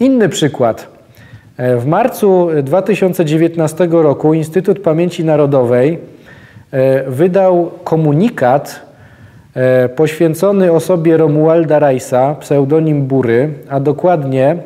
Inny przykład. E, w marcu 2019 roku Instytut Pamięci Narodowej e, wydał komunikat poświęcony osobie Romualda Rajsa, pseudonim Bury, a dokładnie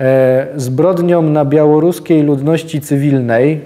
E, zbrodniom na białoruskiej ludności cywilnej,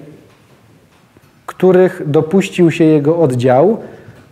których dopuścił się jego oddział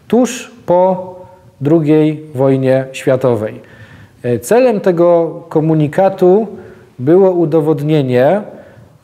tuż po II wojnie światowej. Celem tego komunikatu było udowodnienie,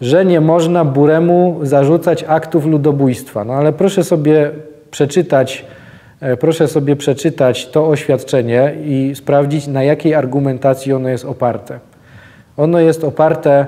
że nie można Buremu zarzucać aktów ludobójstwa. No ale proszę sobie przeczytać, proszę sobie przeczytać to oświadczenie i sprawdzić, na jakiej argumentacji ono jest oparte. Ono jest oparte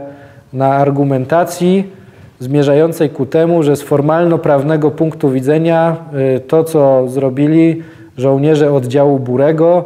na argumentacji zmierzającej ku temu, że z formalno-prawnego punktu widzenia y, to, co zrobili żołnierze oddziału Burego,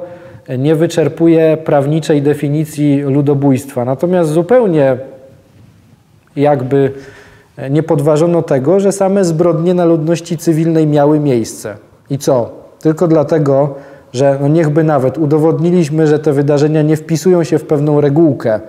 nie wyczerpuje prawniczej definicji ludobójstwa. Natomiast zupełnie jakby nie podważono tego, że same zbrodnie na ludności cywilnej miały miejsce. I co? Tylko dlatego, że no niechby nawet udowodniliśmy, że te wydarzenia nie wpisują się w pewną regułkę,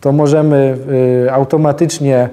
to możemy y, automatycznie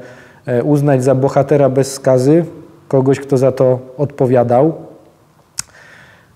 y, uznać za bohatera bez skazy kogoś, kto za to odpowiadał.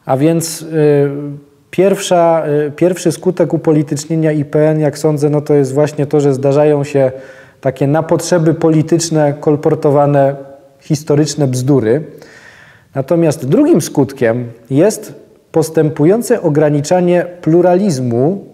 A więc y, pierwsza, pierwszy skutek upolitycznienia IPN, jak sądzę, no to jest właśnie to, że zdarzają się takie na potrzeby polityczne kolportowane historyczne bzdury. Natomiast drugim skutkiem jest postępujące ograniczanie pluralizmu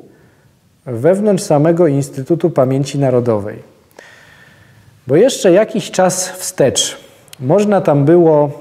wewnątrz samego Instytutu Pamięci Narodowej. Bo jeszcze jakiś czas wstecz można tam było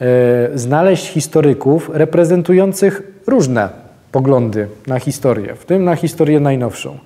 e, znaleźć historyków reprezentujących różne poglądy na historię, w tym na historię najnowszą.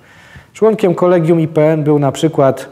Członkiem kolegium IPN był na przykład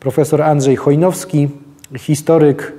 profesor Andrzej Chojnowski, historyk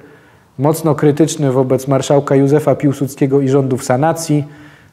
mocno krytyczny wobec marszałka Józefa Piłsudskiego i rządów sanacji.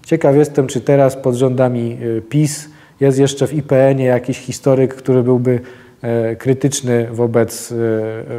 Ciekaw jestem, czy teraz pod rządami e, PiS jest jeszcze w IPN-ie jakiś historyk, który byłby e, krytyczny wobec e,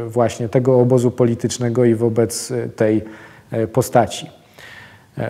właśnie tego obozu politycznego i wobec e, tej postaci.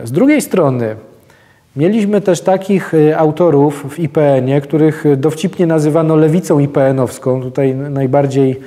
Z drugiej strony mieliśmy też takich autorów w IPN-ie, których dowcipnie nazywano lewicą IPN-owską. Tutaj najbardziej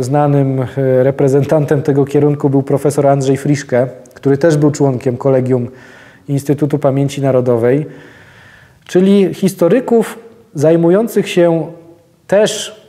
znanym reprezentantem tego kierunku był profesor Andrzej Friszke, który też był członkiem kolegium Instytutu Pamięci Narodowej czyli historyków zajmujących się też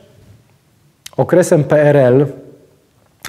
okresem PRL,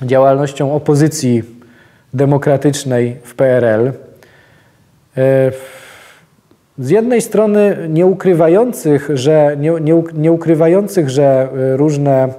działalnością opozycji demokratycznej w PRL. Z jednej strony nie ukrywających, że, nie, nie, nie ukrywających, że różne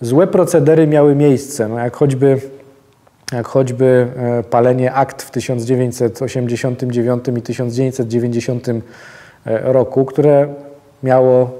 złe procedery miały miejsce, no jak, choćby, jak choćby e, palenie akt w 1989 i 1990 E, roku, które miało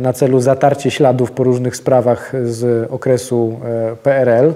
na celu zatarcie śladów po różnych sprawach z okresu PRL,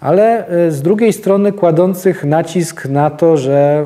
ale z drugiej strony kładących nacisk na to, że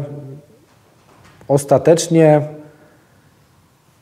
ostatecznie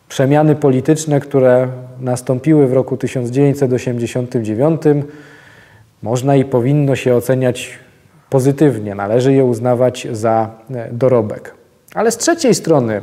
przemiany polityczne, które nastąpiły w roku 1989, można i powinno się oceniać pozytywnie, należy je uznawać za dorobek. Ale z trzeciej strony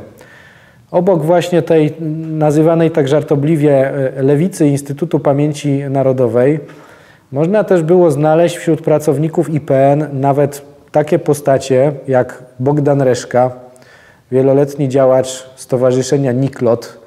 Obok właśnie tej nazywanej tak żartobliwie e, lewicy Instytutu Pamięci Narodowej, można też było znaleźć wśród pracowników IPN nawet takie postacie jak Bogdan Reszka, wieloletni działacz Stowarzyszenia Niklot,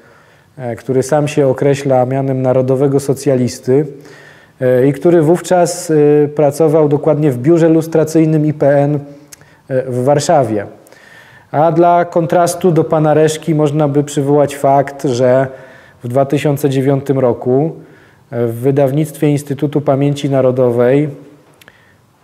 e, który sam się określa mianem narodowego socjalisty e, i który wówczas pracował dokładnie w biurze lustracyjnym IPN w Warszawie. A dla kontrastu do pana Reszki można by przywołać fakt, że w 2009 roku w wydawnictwie Instytutu Pamięci Narodowej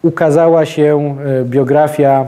ukazała się e, biografia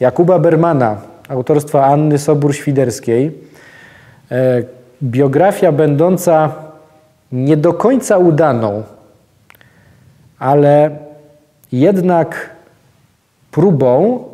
Jakuba Bermana, autorstwa Anny Sobór-Świderskiej. E, biografia będąca nie do końca udaną, ale jednak próbą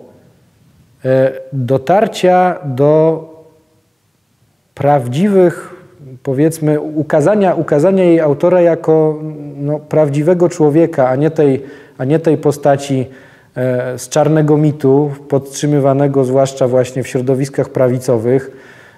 E, dotarcia do prawdziwych, powiedzmy, ukazania, ukazania jej autora jako no, prawdziwego człowieka, a nie tej, a nie tej postaci z czarnego mitu, podtrzymywanego zwłaszcza właśnie w środowiskach prawicowych,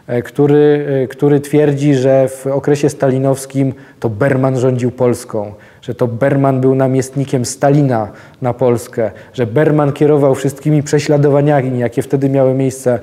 e, który, który twierdzi, że w okresie stalinowskim to Berman rządził Polską że to Berman był namiestnikiem Stalina na Polskę, że Berman kierował wszystkimi prześladowaniami, jakie wtedy miały miejsce e,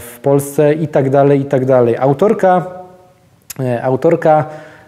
w Polsce i tak dalej, i tak dalej. Autorka, e, autorka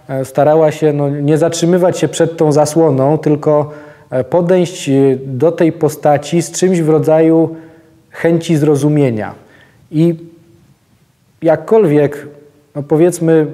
e, starała się no, nie zatrzymywać się przed tą zasłoną, tylko podejść do tej postaci z czymś w rodzaju chęci zrozumienia. I jakkolwiek, no powiedzmy,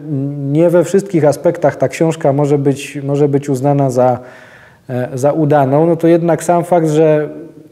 nie we wszystkich aspektach ta książka może być, może być uznana za, e, za udaną, no to jednak sam fakt, że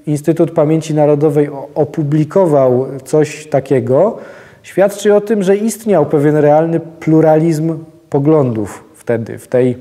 Instytut Pamięci Narodowej opublikował coś takiego, świadczy o tym, że istniał pewien realny pluralizm poglądów wtedy w tej e,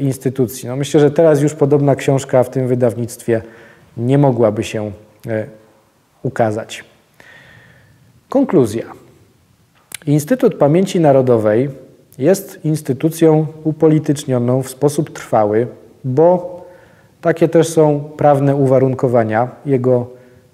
instytucji. No myślę, że teraz już podobna książka w tym wydawnictwie nie mogłaby się e, ukazać. Konkluzja. Instytut Pamięci Narodowej jest instytucją upolitycznioną w sposób trwały, bo takie też są prawne uwarunkowania jego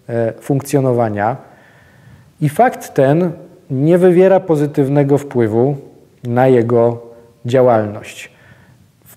e, funkcjonowania. I fakt ten nie wywiera pozytywnego wpływu na jego działalność.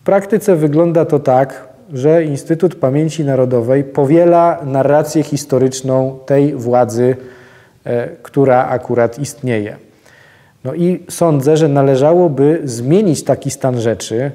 Praktyce wygląda to tak, że Instytut Pamięci Narodowej powiela narrację historyczną tej władzy, e, która akurat istnieje. No i sądzę, że należałoby zmienić taki stan rzeczy,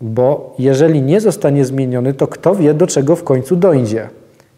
bo jeżeli nie zostanie zmieniony, to kto wie, do czego w końcu dojdzie.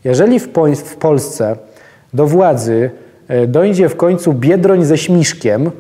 Jeżeli w, w Polsce do władzy e, dojdzie w końcu Biedroń ze Śmiszkiem,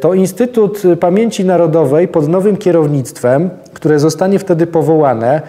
to Instytut Pamięci Narodowej pod nowym kierownictwem, które zostanie wtedy powołane,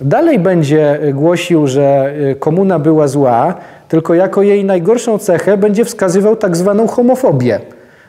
dalej będzie głosił, że e, komuna była zła, tylko jako jej najgorszą cechę będzie wskazywał tak zwaną homofobię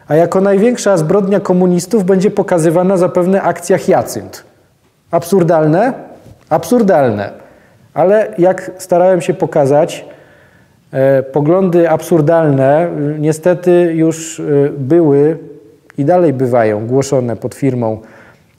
a jako największa zbrodnia komunistów będzie pokazywana zapewne akcja Hyacynt. Absurdalne? Absurdalne. Ale jak starałem się pokazać, e, poglądy absurdalne e, niestety już e, były i dalej bywają głoszone pod firmą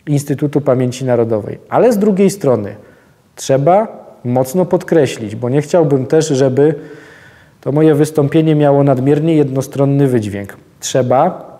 Instytutu Pamięci Narodowej. Ale z drugiej strony trzeba mocno podkreślić, bo nie chciałbym też, żeby to moje wystąpienie miało nadmiernie jednostronny wydźwięk. Trzeba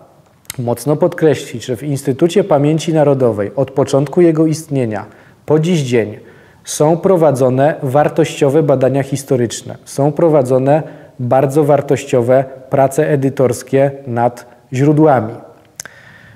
mocno podkreślić, że w Instytucie Pamięci Narodowej od początku jego istnienia po dziś dzień są prowadzone wartościowe badania historyczne, są prowadzone bardzo wartościowe prace edytorskie nad źródłami.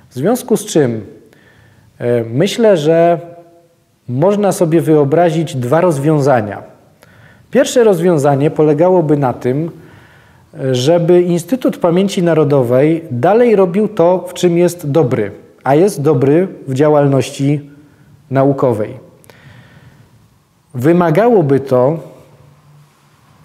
W związku z czym e, myślę, że można sobie wyobrazić dwa rozwiązania. Pierwsze rozwiązanie polegałoby na tym, żeby Instytut Pamięci Narodowej dalej robił to, w czym jest dobry, a jest dobry w działalności naukowej. Wymagałoby to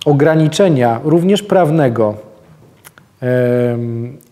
ograniczenia również prawnego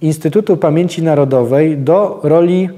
Instytutu Pamięci Narodowej do roli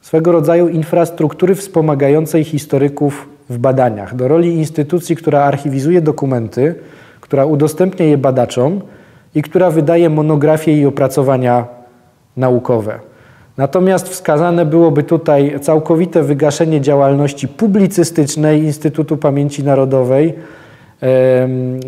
swego rodzaju infrastruktury wspomagającej historyków w badaniach, do roli instytucji, która archiwizuje dokumenty, która udostępnia je badaczom i która wydaje monografie i opracowania naukowe. Natomiast wskazane byłoby tutaj całkowite wygaszenie działalności publicystycznej Instytutu Pamięci Narodowej,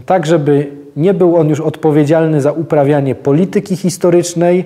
tak żeby nie był on już odpowiedzialny za uprawianie polityki historycznej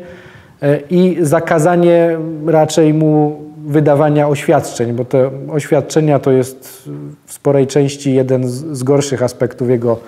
e, i zakazanie raczej mu wydawania oświadczeń, bo te oświadczenia to jest w sporej części jeden z gorszych aspektów jego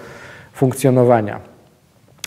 funkcjonowania.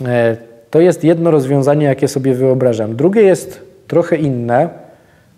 E, to jest jedno rozwiązanie, jakie sobie wyobrażam. Drugie jest trochę inne,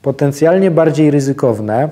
potencjalnie bardziej ryzykowne,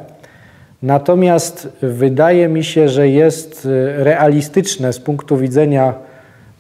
natomiast wydaje mi się, że jest e, realistyczne z punktu widzenia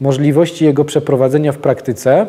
możliwości jego przeprowadzenia w praktyce,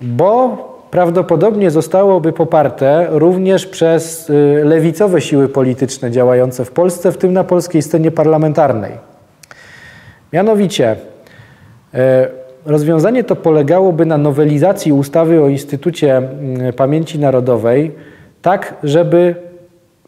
bo prawdopodobnie zostałoby poparte również przez e, lewicowe siły polityczne działające w Polsce, w tym na polskiej scenie parlamentarnej. Mianowicie Rozwiązanie to polegałoby na nowelizacji ustawy o Instytucie mm, Pamięci Narodowej, tak żeby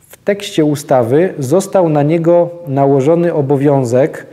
w tekście ustawy został na niego nałożony obowiązek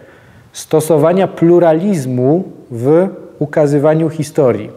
stosowania pluralizmu w ukazywaniu historii.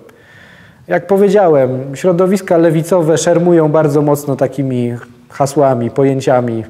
Jak powiedziałem, środowiska lewicowe szermują bardzo mocno takimi hasłami, pojęciami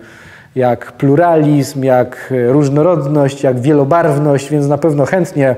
jak pluralizm, jak różnorodność, jak wielobarwność, więc na pewno chętnie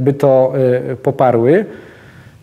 by to e, poparły.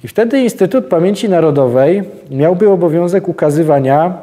I wtedy Instytut Pamięci Narodowej miałby obowiązek ukazywania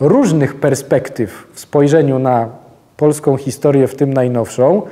różnych perspektyw w spojrzeniu na polską historię, w tym najnowszą,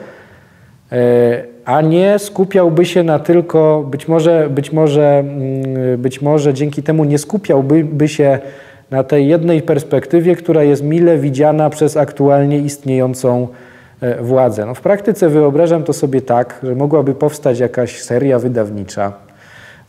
e, a nie skupiałby się na tylko, być może, być może, mm, być może dzięki temu nie skupiałby by się na tej jednej perspektywie, która jest mile widziana przez aktualnie istniejącą E, władzę. No w praktyce wyobrażam to sobie tak, że mogłaby powstać jakaś seria wydawnicza,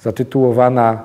zatytułowana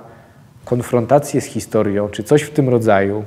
Konfrontacje z historią, czy coś w tym rodzaju,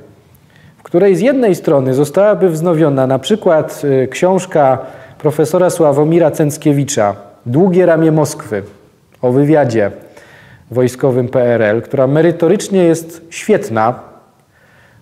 w której z jednej strony zostałaby wznowiona na przykład y, książka profesora Sławomira Cęckiewicza Długie ramię Moskwy o wywiadzie wojskowym PRL, która merytorycznie jest świetna,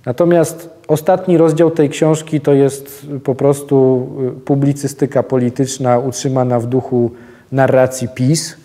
natomiast ostatni rozdział tej książki to jest po prostu y, publicystyka polityczna utrzymana w duchu narracji PiS.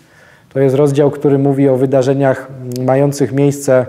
To jest rozdział, który mówi o wydarzeniach mających miejsce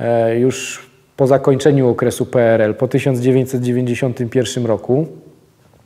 e, już po zakończeniu okresu PRL, po 1991 roku.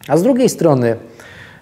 A z drugiej strony,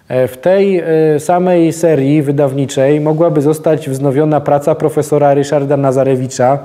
e, w tej e, samej serii wydawniczej mogłaby zostać wznowiona praca profesora Ryszarda Nazarewicza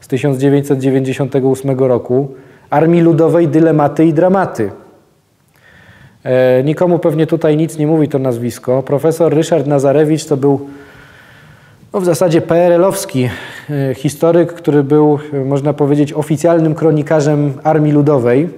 z 1998 roku Armii Ludowej Dylematy i Dramaty. Nikomu pewnie tutaj nic nie mówi to nazwisko. Profesor Ryszard Nazarewicz to był no w zasadzie PRL-owski e, historyk, który był, e, można powiedzieć, oficjalnym kronikarzem Armii Ludowej,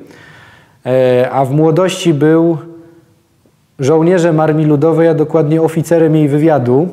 e, a w młodości był żołnierzem Armii Ludowej, a dokładnie oficerem jej wywiadu.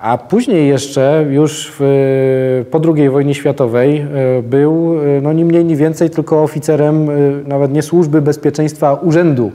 A później jeszcze, już w, po II wojnie światowej, był no nie mniej, nie więcej, tylko oficerem nawet nie służby bezpieczeństwa, Urzędu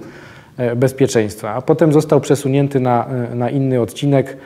Bezpieczeństwa. A potem został przesunięty na, na inny odcinek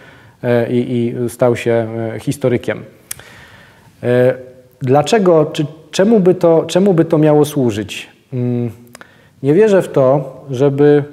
E, i, i stał się e, historykiem. E, dlaczego, czy, czemu, by to, czemu by to miało służyć? Mm, nie wierzę w to, żeby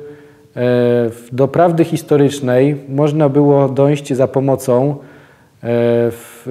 do prawdy historycznej można było dojść za pomocą,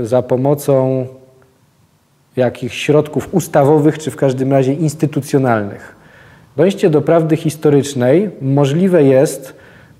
za pomocą jakichś środków ustawowych, czy w każdym razie instytucjonalnych. Dojście do prawdy historycznej możliwe jest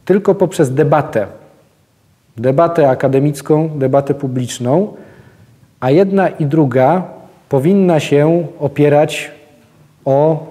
tylko poprzez debatę debatę akademicką, debatę publiczną, a jedna i druga powinna się opierać o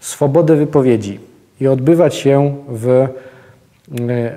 swobodę wypowiedzi i odbywać się w e,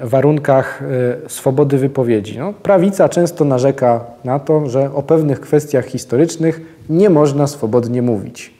warunkach e, swobody wypowiedzi. No, prawica często narzeka na to, że o pewnych kwestiach historycznych nie można swobodnie mówić.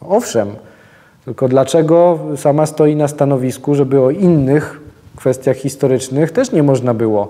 Owszem, tylko dlaczego sama stoi na stanowisku, żeby o innych kwestiach historycznych też nie można było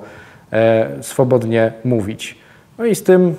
e, swobodnie mówić. No i z tym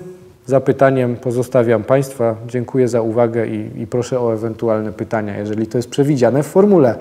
zapytaniem pozostawiam Państwa. Dziękuję za uwagę i, i proszę o ewentualne pytania, jeżeli to jest przewidziane w formule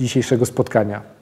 dzisiejszego spotkania.